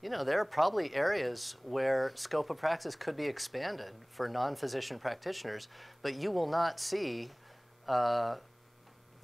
you know, there are probably areas where scope of practice could be expanded for non-physician practitioners, but you will not see uh,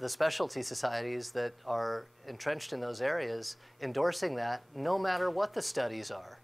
the specialty societies that are entrenched in those areas endorsing that no matter what the studies are,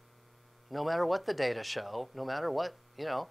no matter what the data show, no matter what, you know.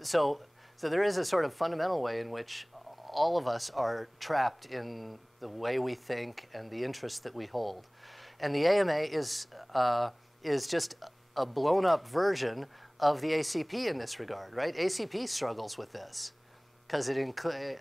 So, so there is a sort of fundamental way in which all of us are trapped in the way we think and the interests that we hold. And the AMA is, uh, is just a blown up version of the ACP in this regard, right? ACP struggles with this because it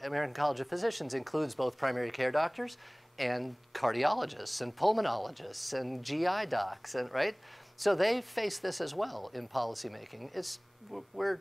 American College of Physicians includes both primary care doctors and cardiologists and pulmonologists and GI docs, and right. So they face this as well in policymaking. It's we're,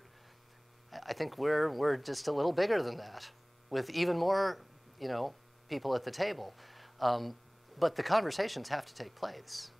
I think we're we're just a little bigger than that, with even more, you know, people at the table. Um, but the conversations have to take place,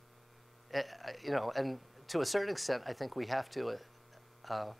Uh, you know, and to a certain extent, I think we have to uh,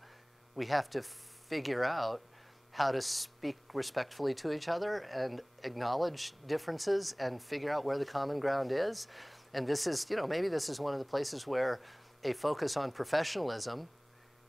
we have to figure out how to speak respectfully to each other and acknowledge differences and figure out where the common ground is. And this is, you know, maybe this is one of the places where a focus on professionalism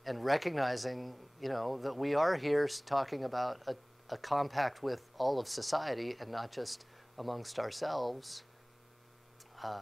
and recognizing, you know, that we are here talking about a, a compact with all of society and not just amongst ourselves. Uh,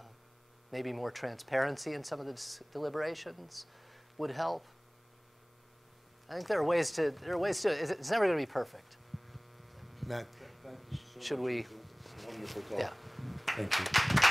maybe more transparency in some of the deliberations would help. I think there are ways to there are ways to it's, it's never going to be perfect. Matt, Should we? wonderful talk. Yeah. Thank you.